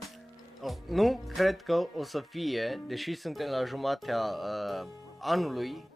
oh, nu cred că o să fie, deși suntem la jumatea uh, anului,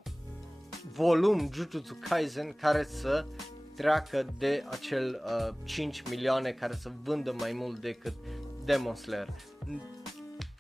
volum Jujutsu Kaisen care să treacă de acel uh, 5 milioane care să vândă mai mult decât Demon Slayer.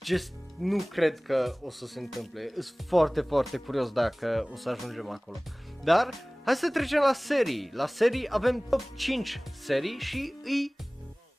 Just nu cred că o să se întâmple. Sunt foarte, foarte curios dacă o să ajungem acolo. Dar hai să trecem la serii. La serii avem top 5 serii și e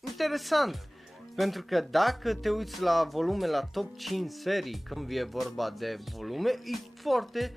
interesant. Pentru că dacă te uiți la volume, la top 5 serii, când e vorba de volume, e foarte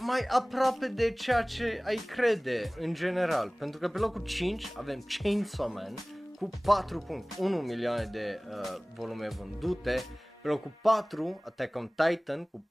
mai aproape de ceea ce ai crede în general. Pentru că pe locul 5 avem Chainsaw Man cu 4.1 milioane de uh, volume vândute, pe locul 4 Attack on Titan cu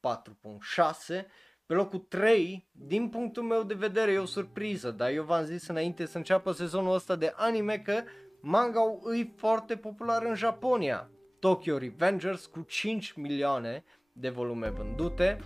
4.6, pe locul 3, din punctul meu de vedere e o surpriză, dar eu v-am zis înainte să înceapă sezonul ăsta de anime că manga e foarte popular în Japonia. Tokyo Revengers cu 5 milioane de volume vândute.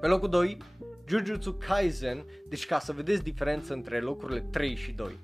Pe locul 2, Jujutsu Kaisen, deci ca să vedeți diferența între locurile 3 și 2.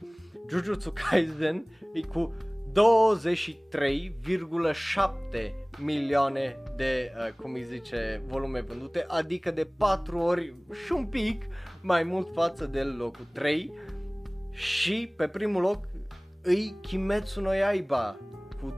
Jujutsu Kaisen e cu 23,7 milioane de, uh, cum îi zice, volume vândute, adică de 4 ori și un pic mai mult față de locul 3 și pe primul loc îi Kimetsu no Yaiba cu 26.3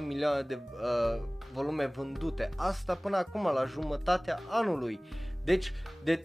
milioane de uh, volume vândute. Asta până acum la jumătatea anului. Deci de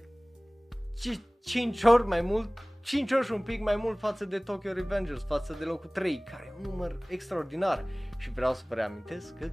5 ori mai mult 5 ori și un pic mai mult față de Tokyo Revengers, față de locul 3, care e un număr extraordinar. Și vreau să vă reamintesc că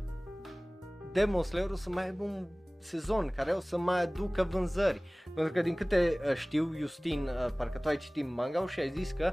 Demon Slayer o să mai aibă un sezon care o să mai aducă vânzări. Pentru că din câte uh, știu, Justin, uh, parcă tu ai citit manga și ai zis că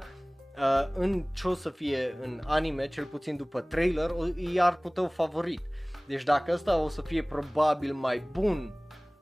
uh, în ce o să fie în anime, cel puțin după trailer, e arcul tău favorit. Deci dacă ăsta o să fie probabil mai bun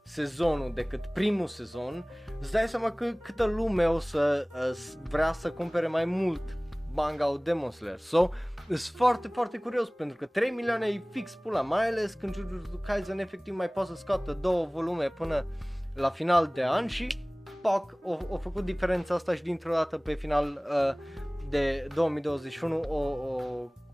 sezonul decât primul sezon, îți dai seama că câtă lume o să uh, vrea să cumpere mai mult manga Demon Slayer. So, sunt foarte, foarte curios pentru că 3 milioane e fix pula, mai ales când Jujutsu Kaisen efectiv mai poate să scoată două volume până la final de an și poc, o, o făcut diferența asta și dintr-o dată pe final uh, de 2021 o, o,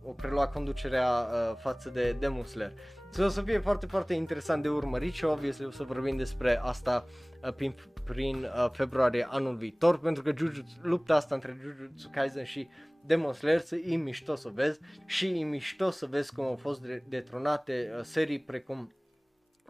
o preluat conducerea uh, față de Demon Slayer. So, o să fie foarte, foarte interesant de urmărit și obviously o să vorbim despre asta uh, prin, prin uh, februarie anul viitor pentru că Jujutsu, lupta asta între Jujutsu Kaisen și Demon Slayer e mișto să vezi și e mișto să vezi cum au fost detronate uh, serii precum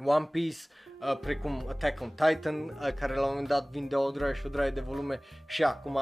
One Piece, uh, precum Attack on Titan, uh, care la un moment dat vinde o droaie și o droaie de volume și acum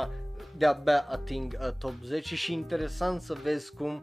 de-abia ating uh, top 10 și interesant să vezi cum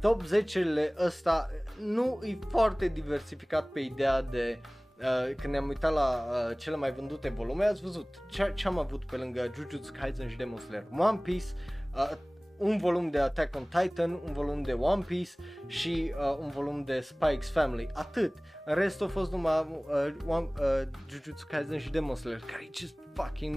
top 10-le ăsta nu e foarte diversificat pe ideea de uh, când ne-am uitat la uh, cele mai vândute volume, ați văzut ce, ce am avut pe lângă Jujutsu Kaisen și Demon Slayer. One Piece, uh, un volum de Attack on Titan, un volum de One Piece și uh, un volum de Spike's Family. Atât. În rest a fost numai uh, one, uh, Jujutsu Kaisen și Demon Slayer, care e just fucking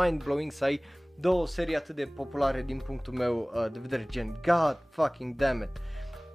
mind-blowing să ai două serii atât de populare din punctul meu uh, de vedere, gen God fucking damn it.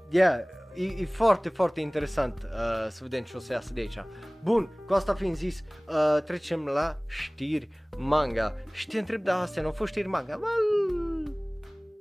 Yeah, e, e foarte, foarte interesant uh, să vedem ce o să iasă de aici. Bun, cu asta fiind zis, uh, trecem la știri manga. Și te întreb, da, astea nu au fost știri manga? Well,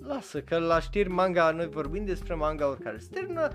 lasă, că la știri manga noi vorbim despre manga-uri care se termină,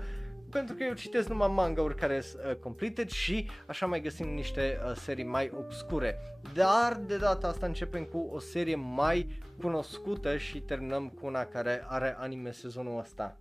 pentru că eu citesc numai manga-uri care sunt uh, completed și așa mai găsim niște uh, serii mai obscure. Dar de data asta începem cu o serie mai cunoscută și terminăm cu una care are anime sezonul ăsta.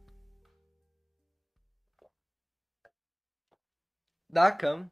Dacă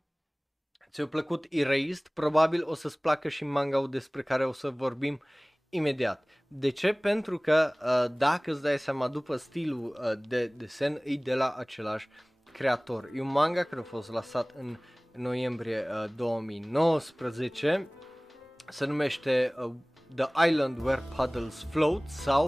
ți-a plăcut Erased, probabil o să-ți placă și manga despre care o să vorbim imediat. De ce? Pentru că uh, dacă îți dai seama după stilul uh, de desen, e de la același creator. E un manga care a fost lăsat în noiembrie uh, 2019, se numește uh, The Island Where Puddles Float sau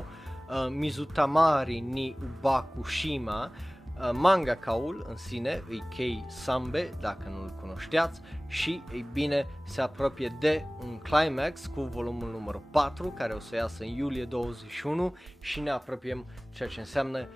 uh, Mizutamari ni Ubakushima Uh, mangakaul în sine e Kei Sambe, dacă nu-l cunoșteați, și, ei bine, se apropie de un climax cu volumul numărul 4, care o să iasă în iulie 21 și ne apropiem ceea ce înseamnă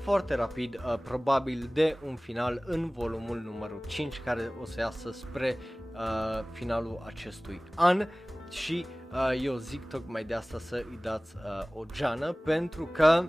foarte rapid, uh, probabil de un final în volumul numărul 5, care o să iasă spre uh, finalul acestui an. Și uh, eu zic tocmai de asta să îi dați uh, o geană, pentru că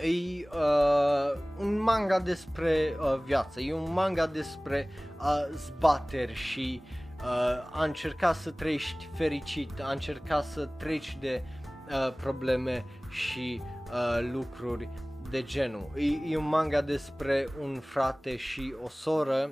E uh, un manga despre uh, viață, e un manga despre uh, zbateri și uh, a încerca să trăiești fericit, a încerca să treci de uh, probleme și uh, lucruri de genul. E, e un manga despre un frate și o soră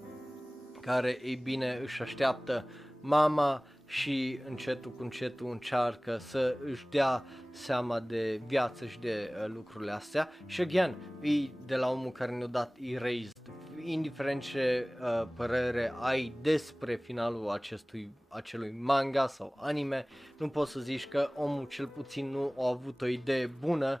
care, ei bine, își așteaptă mama și încetul cu încetul încearcă să își dea seama de viață și de uh, lucrurile astea și again, e de la omul care ne-a dat Erased, indiferent ce uh, părere ai despre finalul acestui, acelui manga sau anime, nu poți să zici că omul cel puțin nu a avut o idee bună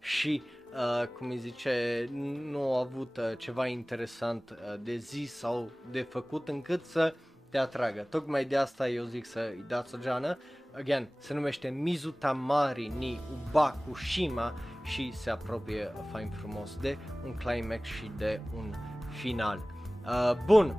și uh, cum îi zice, nu a avut uh, ceva interesant uh, de zis sau de făcut încât să te atragă. Tocmai de asta eu zic să îi dați o geană. Again, se numește Mizutamari ni Ubakushima și se apropie fain frumos de un climax și de un final. Uh, bun,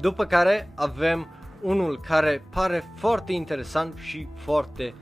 după care avem unul care pare foarte interesant și foarte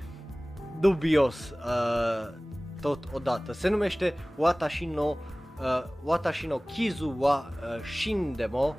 dubios uh, tot odată. Se numește Watashi no, uh, Watashi no Kizu wa uh, Shindemo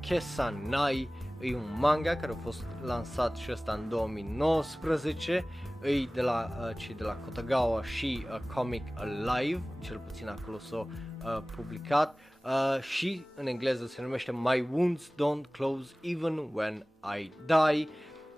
Kesanai. E un manga care a fost lansat și ăsta în 2019 e de la uh, cei de la Kotagawa și uh, Comic Alive, cel puțin acolo s-a uh, publicat. Uh, și în engleză se numește My Wounds Don't Close Even When I Die.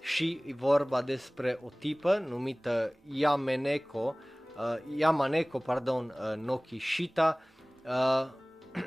Și e vorba despre o tipă numită Yameneko, uh, Yamaneko, pardon, uh, Noki Shita, uh,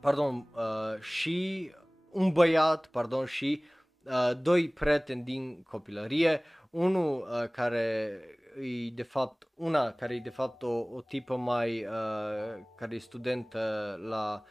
pardon, uh, și un băiat, pardon, și uh, doi prieteni din copilărie, unul uh, care e de fapt, una care e de fapt o, o tipă mai, uh, care e studentă la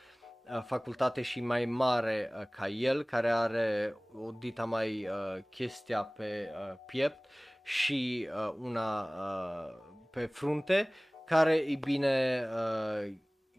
uh, facultate și mai mare uh, ca el, care are o dita mai uh, chestia pe uh, piept și uh, una uh, pe frunte, care e bine uh,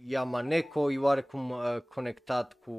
Yamaneko e oarecum uh, conectat cu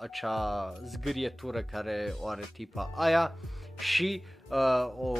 acea zgârietură care o are tipa aia și uh, o,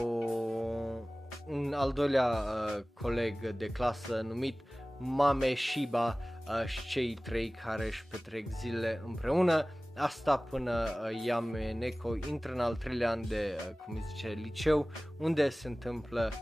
un al doilea uh, coleg de clasă numit Mame Shiba uh, și cei trei care își petrec zile împreună. Asta până uh, Yameneko intră în al treilea an de, uh, cum îi zice, liceu, unde se întâmplă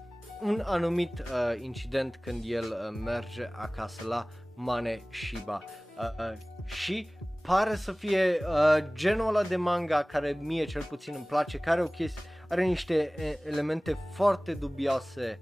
un anumit uh, incident când el uh, merge acasă la Mane Shiba. Uh, uh, și pare să fie uh, genul ăla de manga care mie cel puțin îmi place, care o chestie, are niște elemente foarte dubioase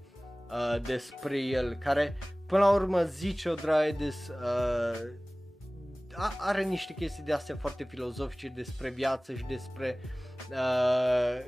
uh, despre el, care până la urmă zice o draie des, uh, are niște chestii de astea foarte filozofice despre viață și despre uh,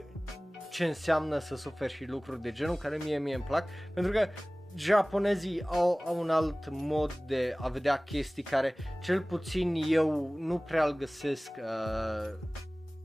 ce înseamnă să suferi și lucruri de genul care mie mie îmi plac, pentru că japonezii au, au un alt mod de a vedea chestii care cel puțin eu nu prea îl găsesc uh,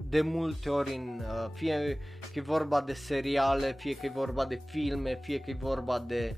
de multe ori în, uh, fie că e vorba de seriale, fie că e vorba de filme, fie că e vorba de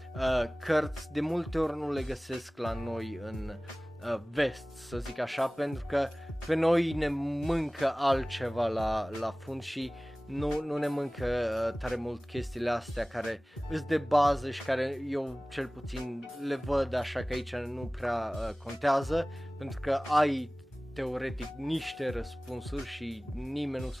uh, cărți, de multe ori nu le găsesc la noi în uh, vest, să zic așa, pentru că pe noi ne mâncă altceva la, la fund și uh, nu, nu ne mâncă uh, tare mult chestiile astea care îs de bază și care eu cel puțin le văd așa că aici nu prea uh, contează pentru că ai teoretic niște răspunsuri și nimeni nu se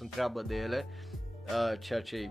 întreabă de ele uh, ceea ce e,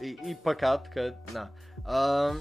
e, e păcat că na uh,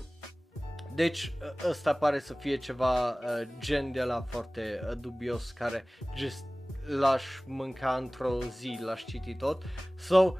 deci uh, ăsta pare să fie ceva uh, gen de la foarte uh, dubios care just l-aș mânca într-o zi, l-aș citi tot. So,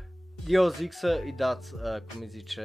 eu zic să îi dați, uh, cum îi zice,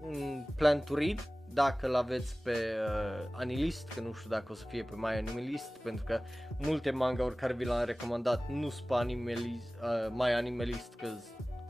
un plan to read, dacă îl aveți pe uh, Anilist, că nu știu dacă o să fie pe My Animalist, pentru că multe manga-uri care vi l-am recomandat nu sunt pe Animalist, uh, My Animalist, că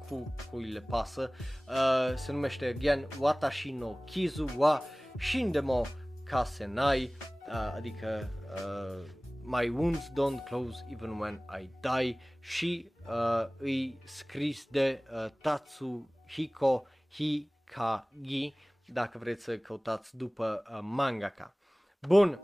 cu cui le pasă. Uh, se numește again Watashi no Kizu wa Shindemo Kasenai, uh, adică uh, My wounds don't close even when I die și uh, îi scris de uh, Tatsuhiko Hikagi dacă vreți să căutați după uh, mangaka. Bun,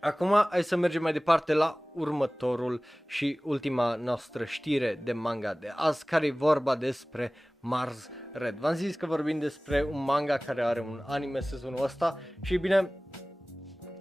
Acum hai să mergem mai departe la următorul și ultima noastră știre de manga de azi, care e vorba despre Mars Red. V-am zis că vorbim despre un manga care are un anime sezonul ăsta și bine,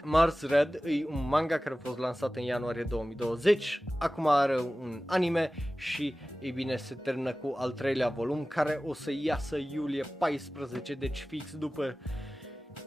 Mars Red e un manga care a fost lansat în ianuarie 2020, acum are un anime și ei bine se termină cu al treilea volum care o să iasă iulie 14, deci fix după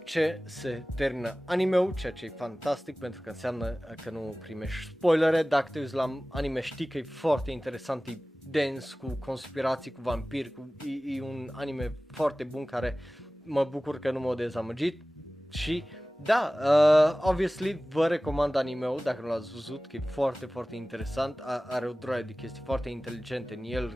ce se termină anime ceea ce e fantastic pentru că înseamnă că nu primești spoilere, dacă te uiți la anime știi că e foarte interesant, e dens cu conspirații, cu vampiri, cu, e, e un anime foarte bun care mă bucur că nu m-a dezamăgit. Și da, uh, obviously vă recomand anime-ul dacă nu l-ați văzut, că e foarte, foarte interesant, are o droaie de chestii foarte inteligente în el,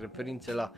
referințe la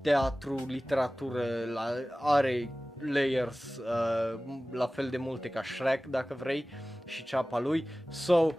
teatru, literatură, la, are layers uh, la fel de multe ca Shrek dacă vrei și ceapa lui. So, uh,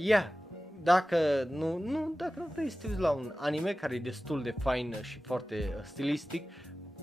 yeah, dacă nu, nu, dacă nu vrei să te uiți la un anime care e destul de fain și foarte uh, stilistic,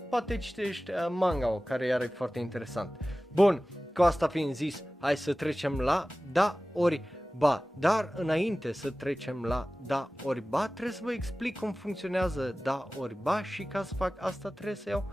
poate citești uh, manga care are foarte interesant. Bun, cu asta fiind zis, hai să trecem la da ori ba. Dar înainte să trecem la da ori ba, trebuie să vă explic cum funcționează da ori ba și ca să fac asta trebuie să iau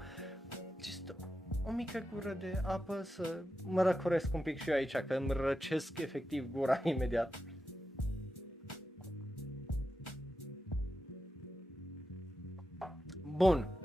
just o mică gură de apă să mă răcoresc un pic și eu aici, că îmi răcesc efectiv gura imediat. Bun.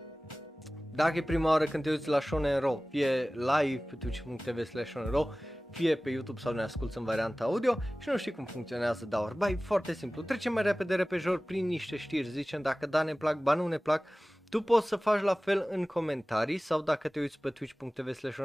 Dacă e prima oară când te uiți la Shonen Ro, fie live pe twitch.tv slash Ro, fie pe YouTube sau ne asculti în varianta audio și nu știi cum funcționează Daur Bai, foarte simplu. Trecem mai repede repejor prin niște știri, zicem dacă da ne plac, ba nu ne plac, tu poți să faci la fel în comentarii sau dacă te uiți pe twitch.tv slash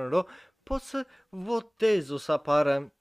poți să votezi, o să apară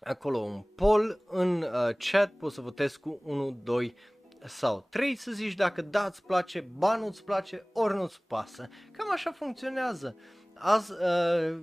acolo un poll în uh, chat, poți să votezi cu 1, 2 sau 3 să zici dacă da îți place, ba nu îți place, ori nu îți pasă. Cam așa funcționează. Azi, uh,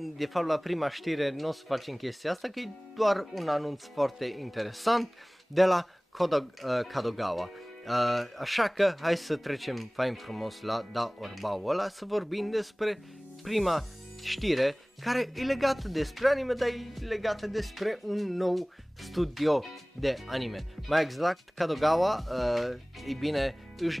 de fapt la prima știre nu o să facem chestia asta, că e doar un anunț foarte interesant de la Kodog, uh, Kadogawa. Uh, așa că hai să trecem fain frumos la da orbau ăla să vorbim despre prima știre care e legată despre anime, dar e legată despre un nou studio de anime. Mai exact, Kadogawa, uh, e bine, își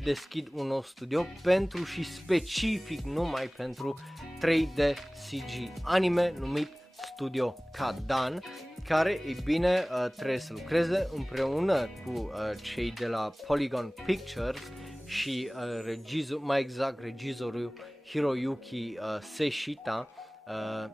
deschid un nou studio pentru și specific numai pentru 3D CG anime numit Studio Kadan, care, e bine, uh, trebuie să lucreze împreună cu uh, cei de la Polygon Pictures și uh, regizor, mai exact regizorul Hiroyuki uh, Seshita, uh,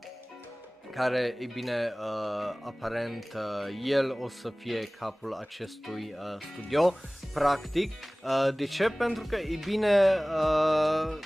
care, e bine, uh, aparent uh, el o să fie capul acestui uh, studio, practic. Uh, de ce? Pentru că, e bine, uh,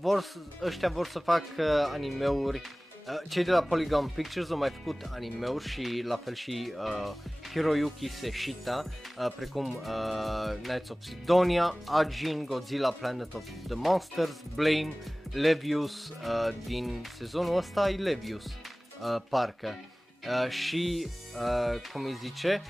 vor, ăștia vor să facă animeuri Uh, cei de la Polygon Pictures au mai făcut anime-uri și la fel și uh, Hiroyuki Seshita, uh, precum uh, Knights of Sidonia, Ajin, Godzilla Planet of the Monsters, Blame, Levius, uh, din sezonul ăsta e Levius, uh, parcă. Uh, și, uh, cum îi zice,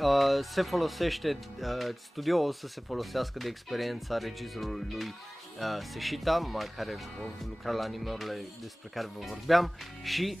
uh, se folosește, uh, studioul o să se folosească de experiența regizorului lui uh, Seshita, care a lucrat la animeurile despre care vă vorbeam și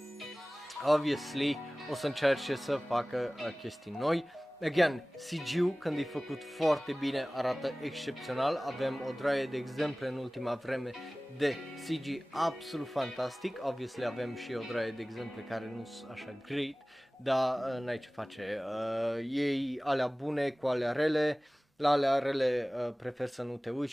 obviously o să încerce să facă uh, chestii noi. Again, CG-ul când e făcut foarte bine arată excepțional, avem o draie de exemple în ultima vreme de CG absolut fantastic, obviously avem și o draie de exemple care nu sunt așa great, dar uh, n-ai ce face, uh, ei alea bune cu alea rele, la alea rele uh, prefer să nu te uiți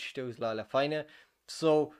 și te uiți la alea faine. So, uh,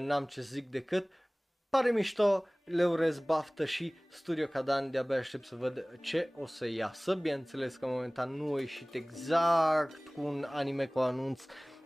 n-am ce zic decât. Pare mișto, le urez baftă și Studio Cadan, de-abia aștept să văd ce o să iasă. Bineînțeles că momentan nu a ieșit exact cu un anime cu anunț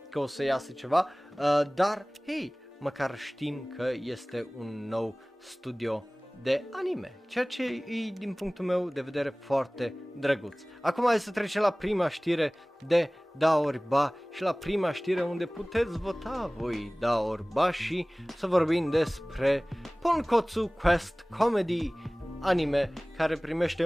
că o să iasă ceva, uh, dar hei, măcar știm că este un nou studio de anime, ceea ce e din punctul meu de vedere foarte drăguț. Acum hai să trecem la prima știre de da ori ba și la prima știre unde puteți vota voi da ori ba și să vorbim despre Ponkotsu Quest Comedy anime care primește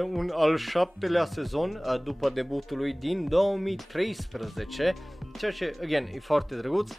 un al șaptelea sezon după debutul lui din 2013, ceea ce, again, e foarte drăguț.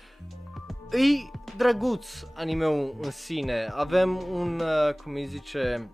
E drăguț animeul în sine, avem un, uh, cum îi zice,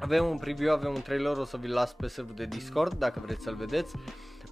avem un preview, avem un trailer, o să vi-l las pe serverul de Discord dacă vreți să-l vedeți,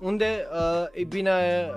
unde, uh, e bine,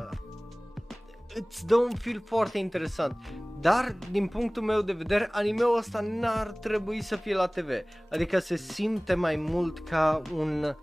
îți dă un feel foarte interesant. Dar, din punctul meu de vedere, animeul ăsta n-ar trebui să fie la TV. Adică se simte mai mult ca un...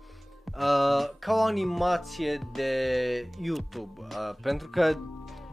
Uh, ca o animație de YouTube. Uh, pentru că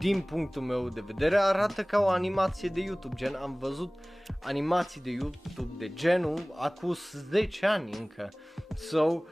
din punctul meu de vedere, arată ca o animație de YouTube, gen am văzut animații de YouTube de genul acum 10 ani încă. So, uh,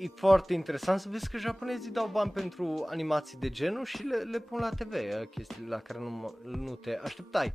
e foarte interesant să vezi că japonezii dau bani pentru animații de genul și le, le pun la TV, uh, chestii la care nu, nu te așteptai.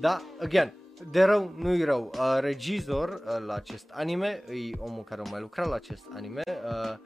Da, again, de rău nu-i rău. Uh, regizor uh, la acest anime, e omul care a mai lucrat la acest anime, uh,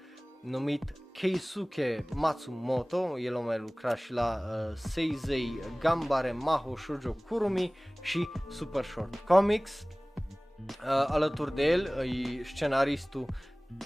numit Keisuke Matsumoto, el a mai lucrat și la uh, Seizei Gambare Maho Shoujo Kurumi și Super Short Comics. Uh, alături de el e scenaristul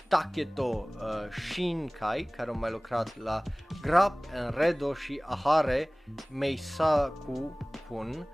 Taketo uh, Shinkai, care a mai lucrat la Grap, Enredo și Ahare Meisaku Kun,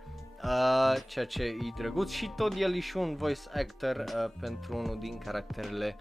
uh, ceea ce e drăguț și tot el e și un voice actor uh, pentru unul din caracterele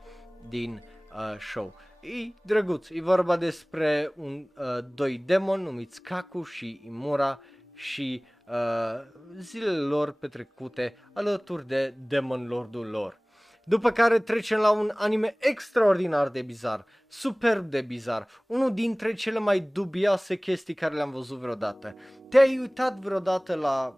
din uh, show. E drăguț, e vorba despre un, uh, doi demoni numiți Kaku și Imura și uh, zilele lor petrecute alături de Demon Lordul lor. După care trecem la un anime extraordinar de bizar, superb de bizar, unul dintre cele mai dubioase chestii care le-am văzut vreodată. Te-ai uitat vreodată la,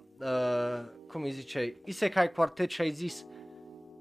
uh, cum îi zice, Isekai Quartet și ai zis,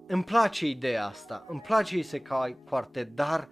îmi place ideea asta, îmi place Isekai Quartet, dar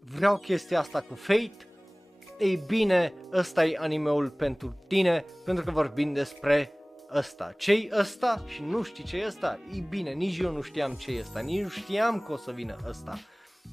vreau chestia asta cu Fate, ei bine, ăsta e animeul pentru tine, pentru că vorbim despre ăsta. Ce-i ăsta? Și nu știi ce e ăsta? E bine, nici eu nu știam ce e ăsta, nici nu știam că o să vină ăsta.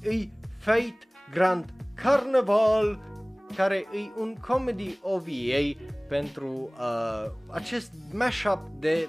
E Fate Grand Carnival, care e un comedy OVA pentru uh, acest mashup de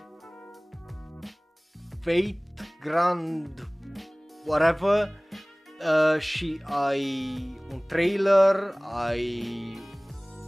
Fate Grand whatever uh, și ai un trailer, ai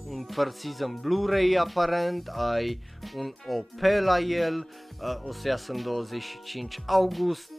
un first season Blu-ray aparent, ai un OP la el, uh, o să iasă în 25 august,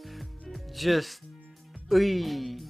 just îi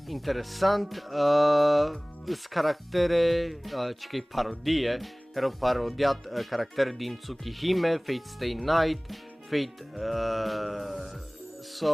interesant, uh, sunt caractere, uh, ci că e parodie, care au parodiat uh, caractere din Tsukihime, Fate Stay Night, Fate, uh, so,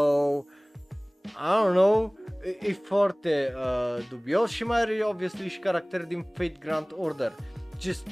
I don't know, e, e foarte uh, dubios și mai are obviously și caractere din Fate Grand Order. Just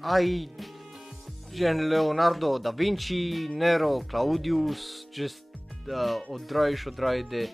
ai gen Leonardo da Vinci, Nero, Claudius, just uh, o droaie și o droaie de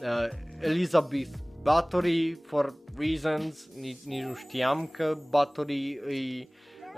uh, Elizabeth Bathory for reasons, nici, nici nu știam că Bathory e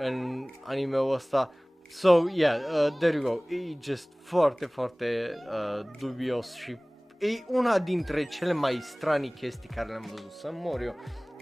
în anime-ul ăsta. So, yeah, uh, there you go. E just foarte, foarte uh, dubios și e una dintre cele mai stranii chestii care le-am văzut, să mor eu,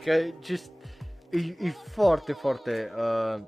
că just, e, e foarte, foarte, uh,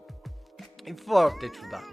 e foarte ciudat,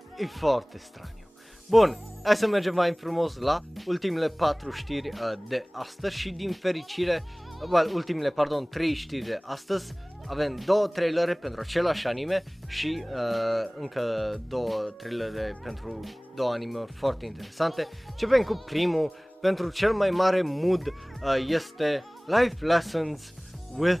e foarte straniu. Bun, hai să mergem mai frumos la ultimele patru știri uh, de astăzi și din fericire, uh, well, ultimele, pardon, trei știri de astăzi, avem două trailere pentru același anime și uh, încă două trailere pentru două anime foarte interesante. Începem cu primul, pentru cel mai mare mood uh, este Life Lessons with,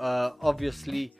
uh, obviously,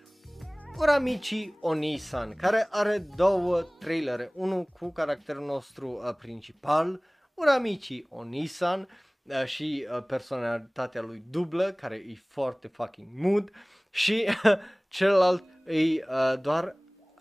Uramichi Onisan, care are două trailere, unul cu caracterul nostru uh, principal, Uramichi Onisan, uh, și uh, personalitatea lui dublă, care e foarte fucking mood, și uh, celălalt e uh, doar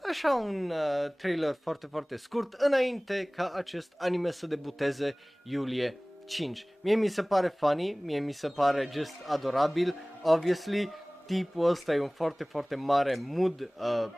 așa un uh, trailer foarte, foarte scurt, înainte ca acest anime să debuteze iulie 5. Mie mi se pare funny, mie mi se pare just adorabil, obviously tipul ăsta e un foarte, foarte mare mood uh,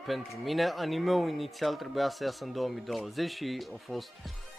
pentru mine. Animeul inițial trebuia să iasă în 2020 și a fost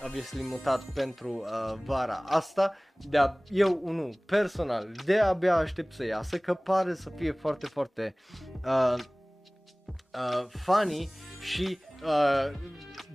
obviously mutat pentru uh, vara asta. De eu, unul personal, de abia aștept să iasă, că pare să fie foarte, foarte uh, uh, funny și uh,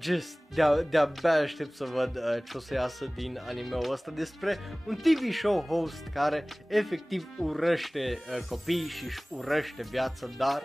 just de- de-abia aștept să văd uh, ce o să iasă din anime-ul ăsta despre un TV show host care efectiv urăște uh, copiii și își urăște viața, dar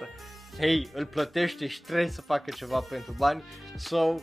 hei, îl plătește și trebuie să facă ceva pentru bani. So, uh,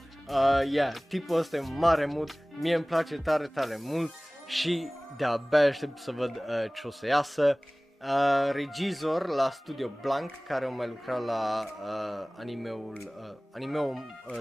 yeah, tipul ăsta e un mare mult, mie îmi place tare, tare mult și de-abia aștept să văd uh, ce o să iasă. Uh, regizor la Studio Blank, care au mai lucrat la uh, animeul, uh, animeul uh,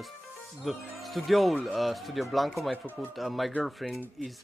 studioul uh, Studio Blank, au mai făcut uh, My Girlfriend is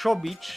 Shobich,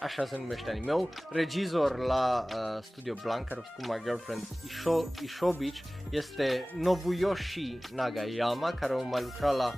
așa se numește animeul. Regizor la uh, Studio Blank, care a făcut My Girlfriend Isho, Ishobich, este Nobuyoshi Nagayama, care a mai lucrat la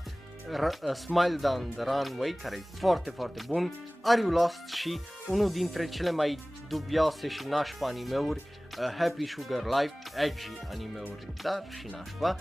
R- uh, Smile Down the Runway, care e foarte, foarte bun, Are You Lost și unul dintre cele mai dubioase și nașpa animeuri, uh, Happy Sugar Life, edgy animeuri, dar și nașpa.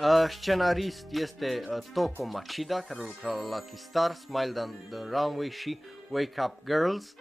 Uh, scenarist este uh, Toko Machida, care lucra la Lucky Star, Smile Down the Runway și Wake Up Girls.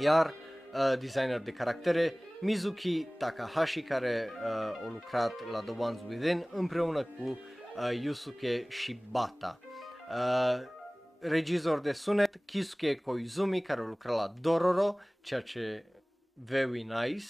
Iar uh, designer de caractere Mizuki Takahashi, care uh, a lucrat la The Ones Within împreună cu uh, Yusuke Shibata. Uh, regizor de sunet Kisuke Koizumi, care a lucrat la Dororo, ceea ce very nice,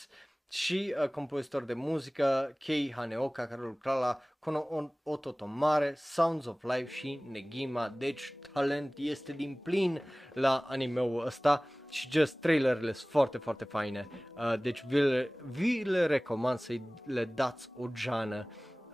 și uh, compozitor de muzică Kei Haneoka, care a lucrat la Kono Ototomare, Sounds of Life și Negima, deci talent este din plin la animeul ăsta și just trailerele sunt foarte, foarte faine, uh, deci vi le, vi le recomand să le dați o geană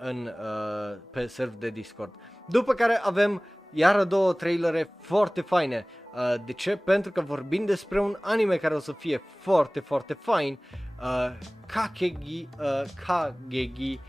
în, uh, pe server de Discord. După care avem iară două trailere foarte faine. Uh, de ce? Pentru că vorbim despre un anime care o să fie foarte, foarte fain. Uh, Kakegi, uh, Kagegi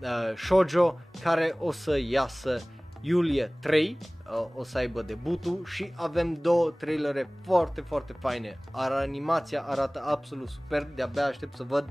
uh, Shoujo, care o să iasă iulie 3, uh, o să aibă debutul și avem două trailere foarte, foarte faine. Ar animația arată absolut super, de-abia aștept să văd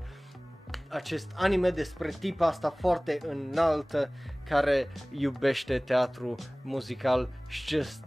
acest anime despre tipa asta foarte înaltă care iubește teatru muzical și just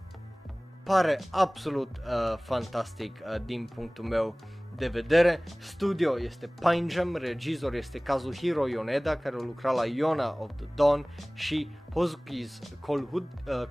pare absolut uh, fantastic uh, din punctul meu de vedere. Studio este Pine Jam, regizor este Kazuhiro Yoneda care a lucrat la Yona of the Dawn și Hozuki's Cool, uh,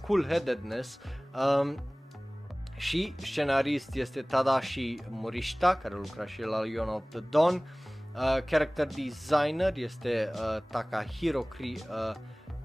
cool Headedness um, și scenarist este Tadashi Morishita care a lucrat și la Yona of the Dawn. Uh, character designer este uh, Takahiro Kri, uh,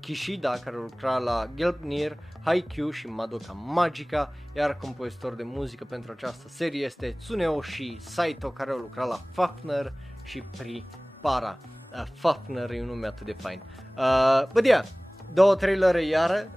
Kishida care lucra la Gelbnir, Haikyuu și Madoka Magica, iar compozitor de muzică pentru această serie este Tsuneoshi Saito care a lucrat la Fafner și Pripara. Uh, Fafner e un nume atât de fain. Uh, but yeah, două trailere iară,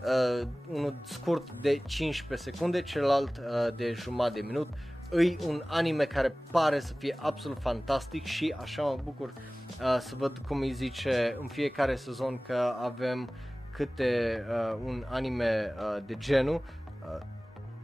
uh, unul scurt de 15 secunde, celălalt uh, de jumătate de minut. E un anime care pare să fie absolut fantastic și așa mă bucur uh, uh, să văd cum îi zice în fiecare sezon că avem câte uh, un anime uh, de genul. Uh,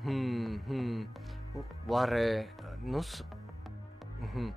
hmm, hmm, oare uh, nu s- hmm.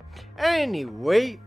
Anyway,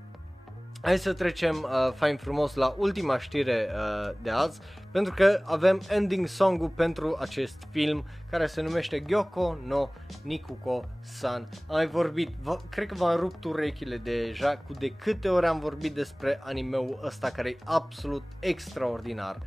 hai să trecem uh, fain frumos la ultima știre uh, de azi pentru că avem ending song-ul pentru acest film care se numește Gyoko no Nikuko-san. Am mai vorbit, v- cred că v-am rupt urechile deja cu de câte ori am vorbit despre animeul ăsta care e absolut extraordinar.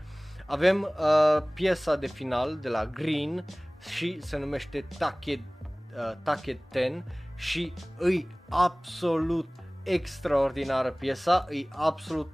Avem uh, piesa de final de la Green și se numește Take, uh, Take Ten și îi absolut extraordinară piesa, e absolut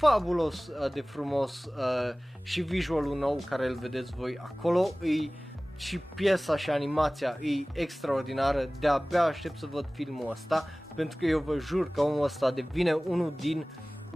fabulos uh, de frumos uh, și visualul nou care îl vedeți voi acolo, e și piesa și animația e extraordinară, de-abia aștept să văd filmul ăsta, pentru că eu vă jur că omul ăsta devine unul din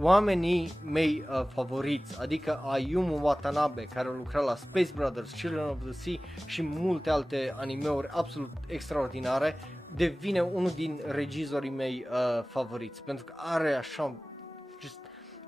oamenii mei uh, favoriți, adică Ayumu Watanabe, care a lucrat la Space Brothers, Children of the Sea și multe alte animeuri absolut extraordinare, devine unul din regizorii mei uh, favoriți, pentru că are așa just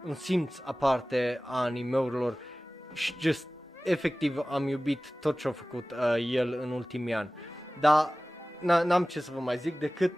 un simț aparte a animeurilor și just efectiv am iubit tot ce a făcut uh, el în ultimii ani. Dar n-am ce să vă mai zic decât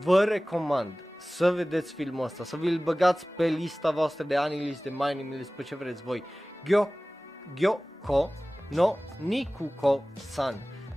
vă recomand să vedeți filmul ăsta, să vi-l băgați pe lista voastră de anilist, de mining list, pe ce vreți voi. Gyo, Gyoko no Nikuko-san.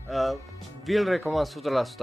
Uh, vi-l recomand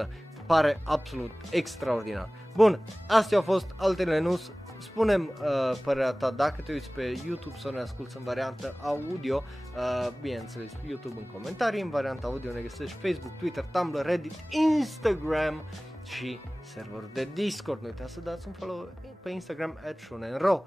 100%. Pare absolut extraordinar. Bun, astea au fost altele news spunem uh, părerea ta dacă te uiți pe YouTube sau ne asculti în variantă audio, uh, bineînțeles YouTube în comentarii, în varianta audio ne găsești Facebook, Twitter, Tumblr, Reddit, Instagram și serverul de Discord. Nu uitați să dați un follow pe Instagram at Shonenro.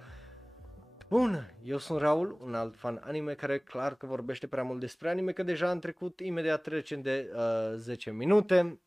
Bun, eu sunt Raul, un alt fan anime care clar că vorbește prea mult despre anime, că deja am trecut imediat trecem de uh, 10 minute.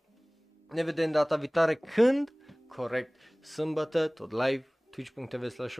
Ne vedem data viitoare când? Corect, sâmbătă, tot live, twitch.tv slash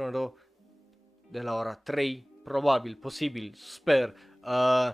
de la ora 3, probabil, posibil, sper. Uh,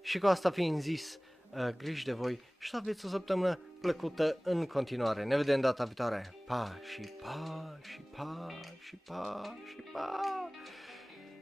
și cu asta fiind zis, uh, griji de voi și să aveți o săptămână plăcută în continuare. Ne vedem data viitoare. Pa și pa și pa și pa și pa.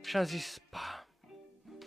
Și am zis pa.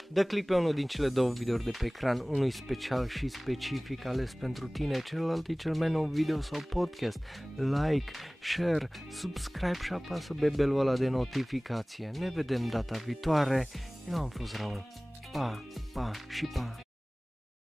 Dă click pe unul din cele două videouri de pe ecran, unui special și specific ales pentru tine, celălalt e cel mai nou video sau podcast. Like, share, subscribe și apasă bebelul ăla de notificație. Ne vedem data viitoare. Eu am fost Raul. Pa, pa și pa.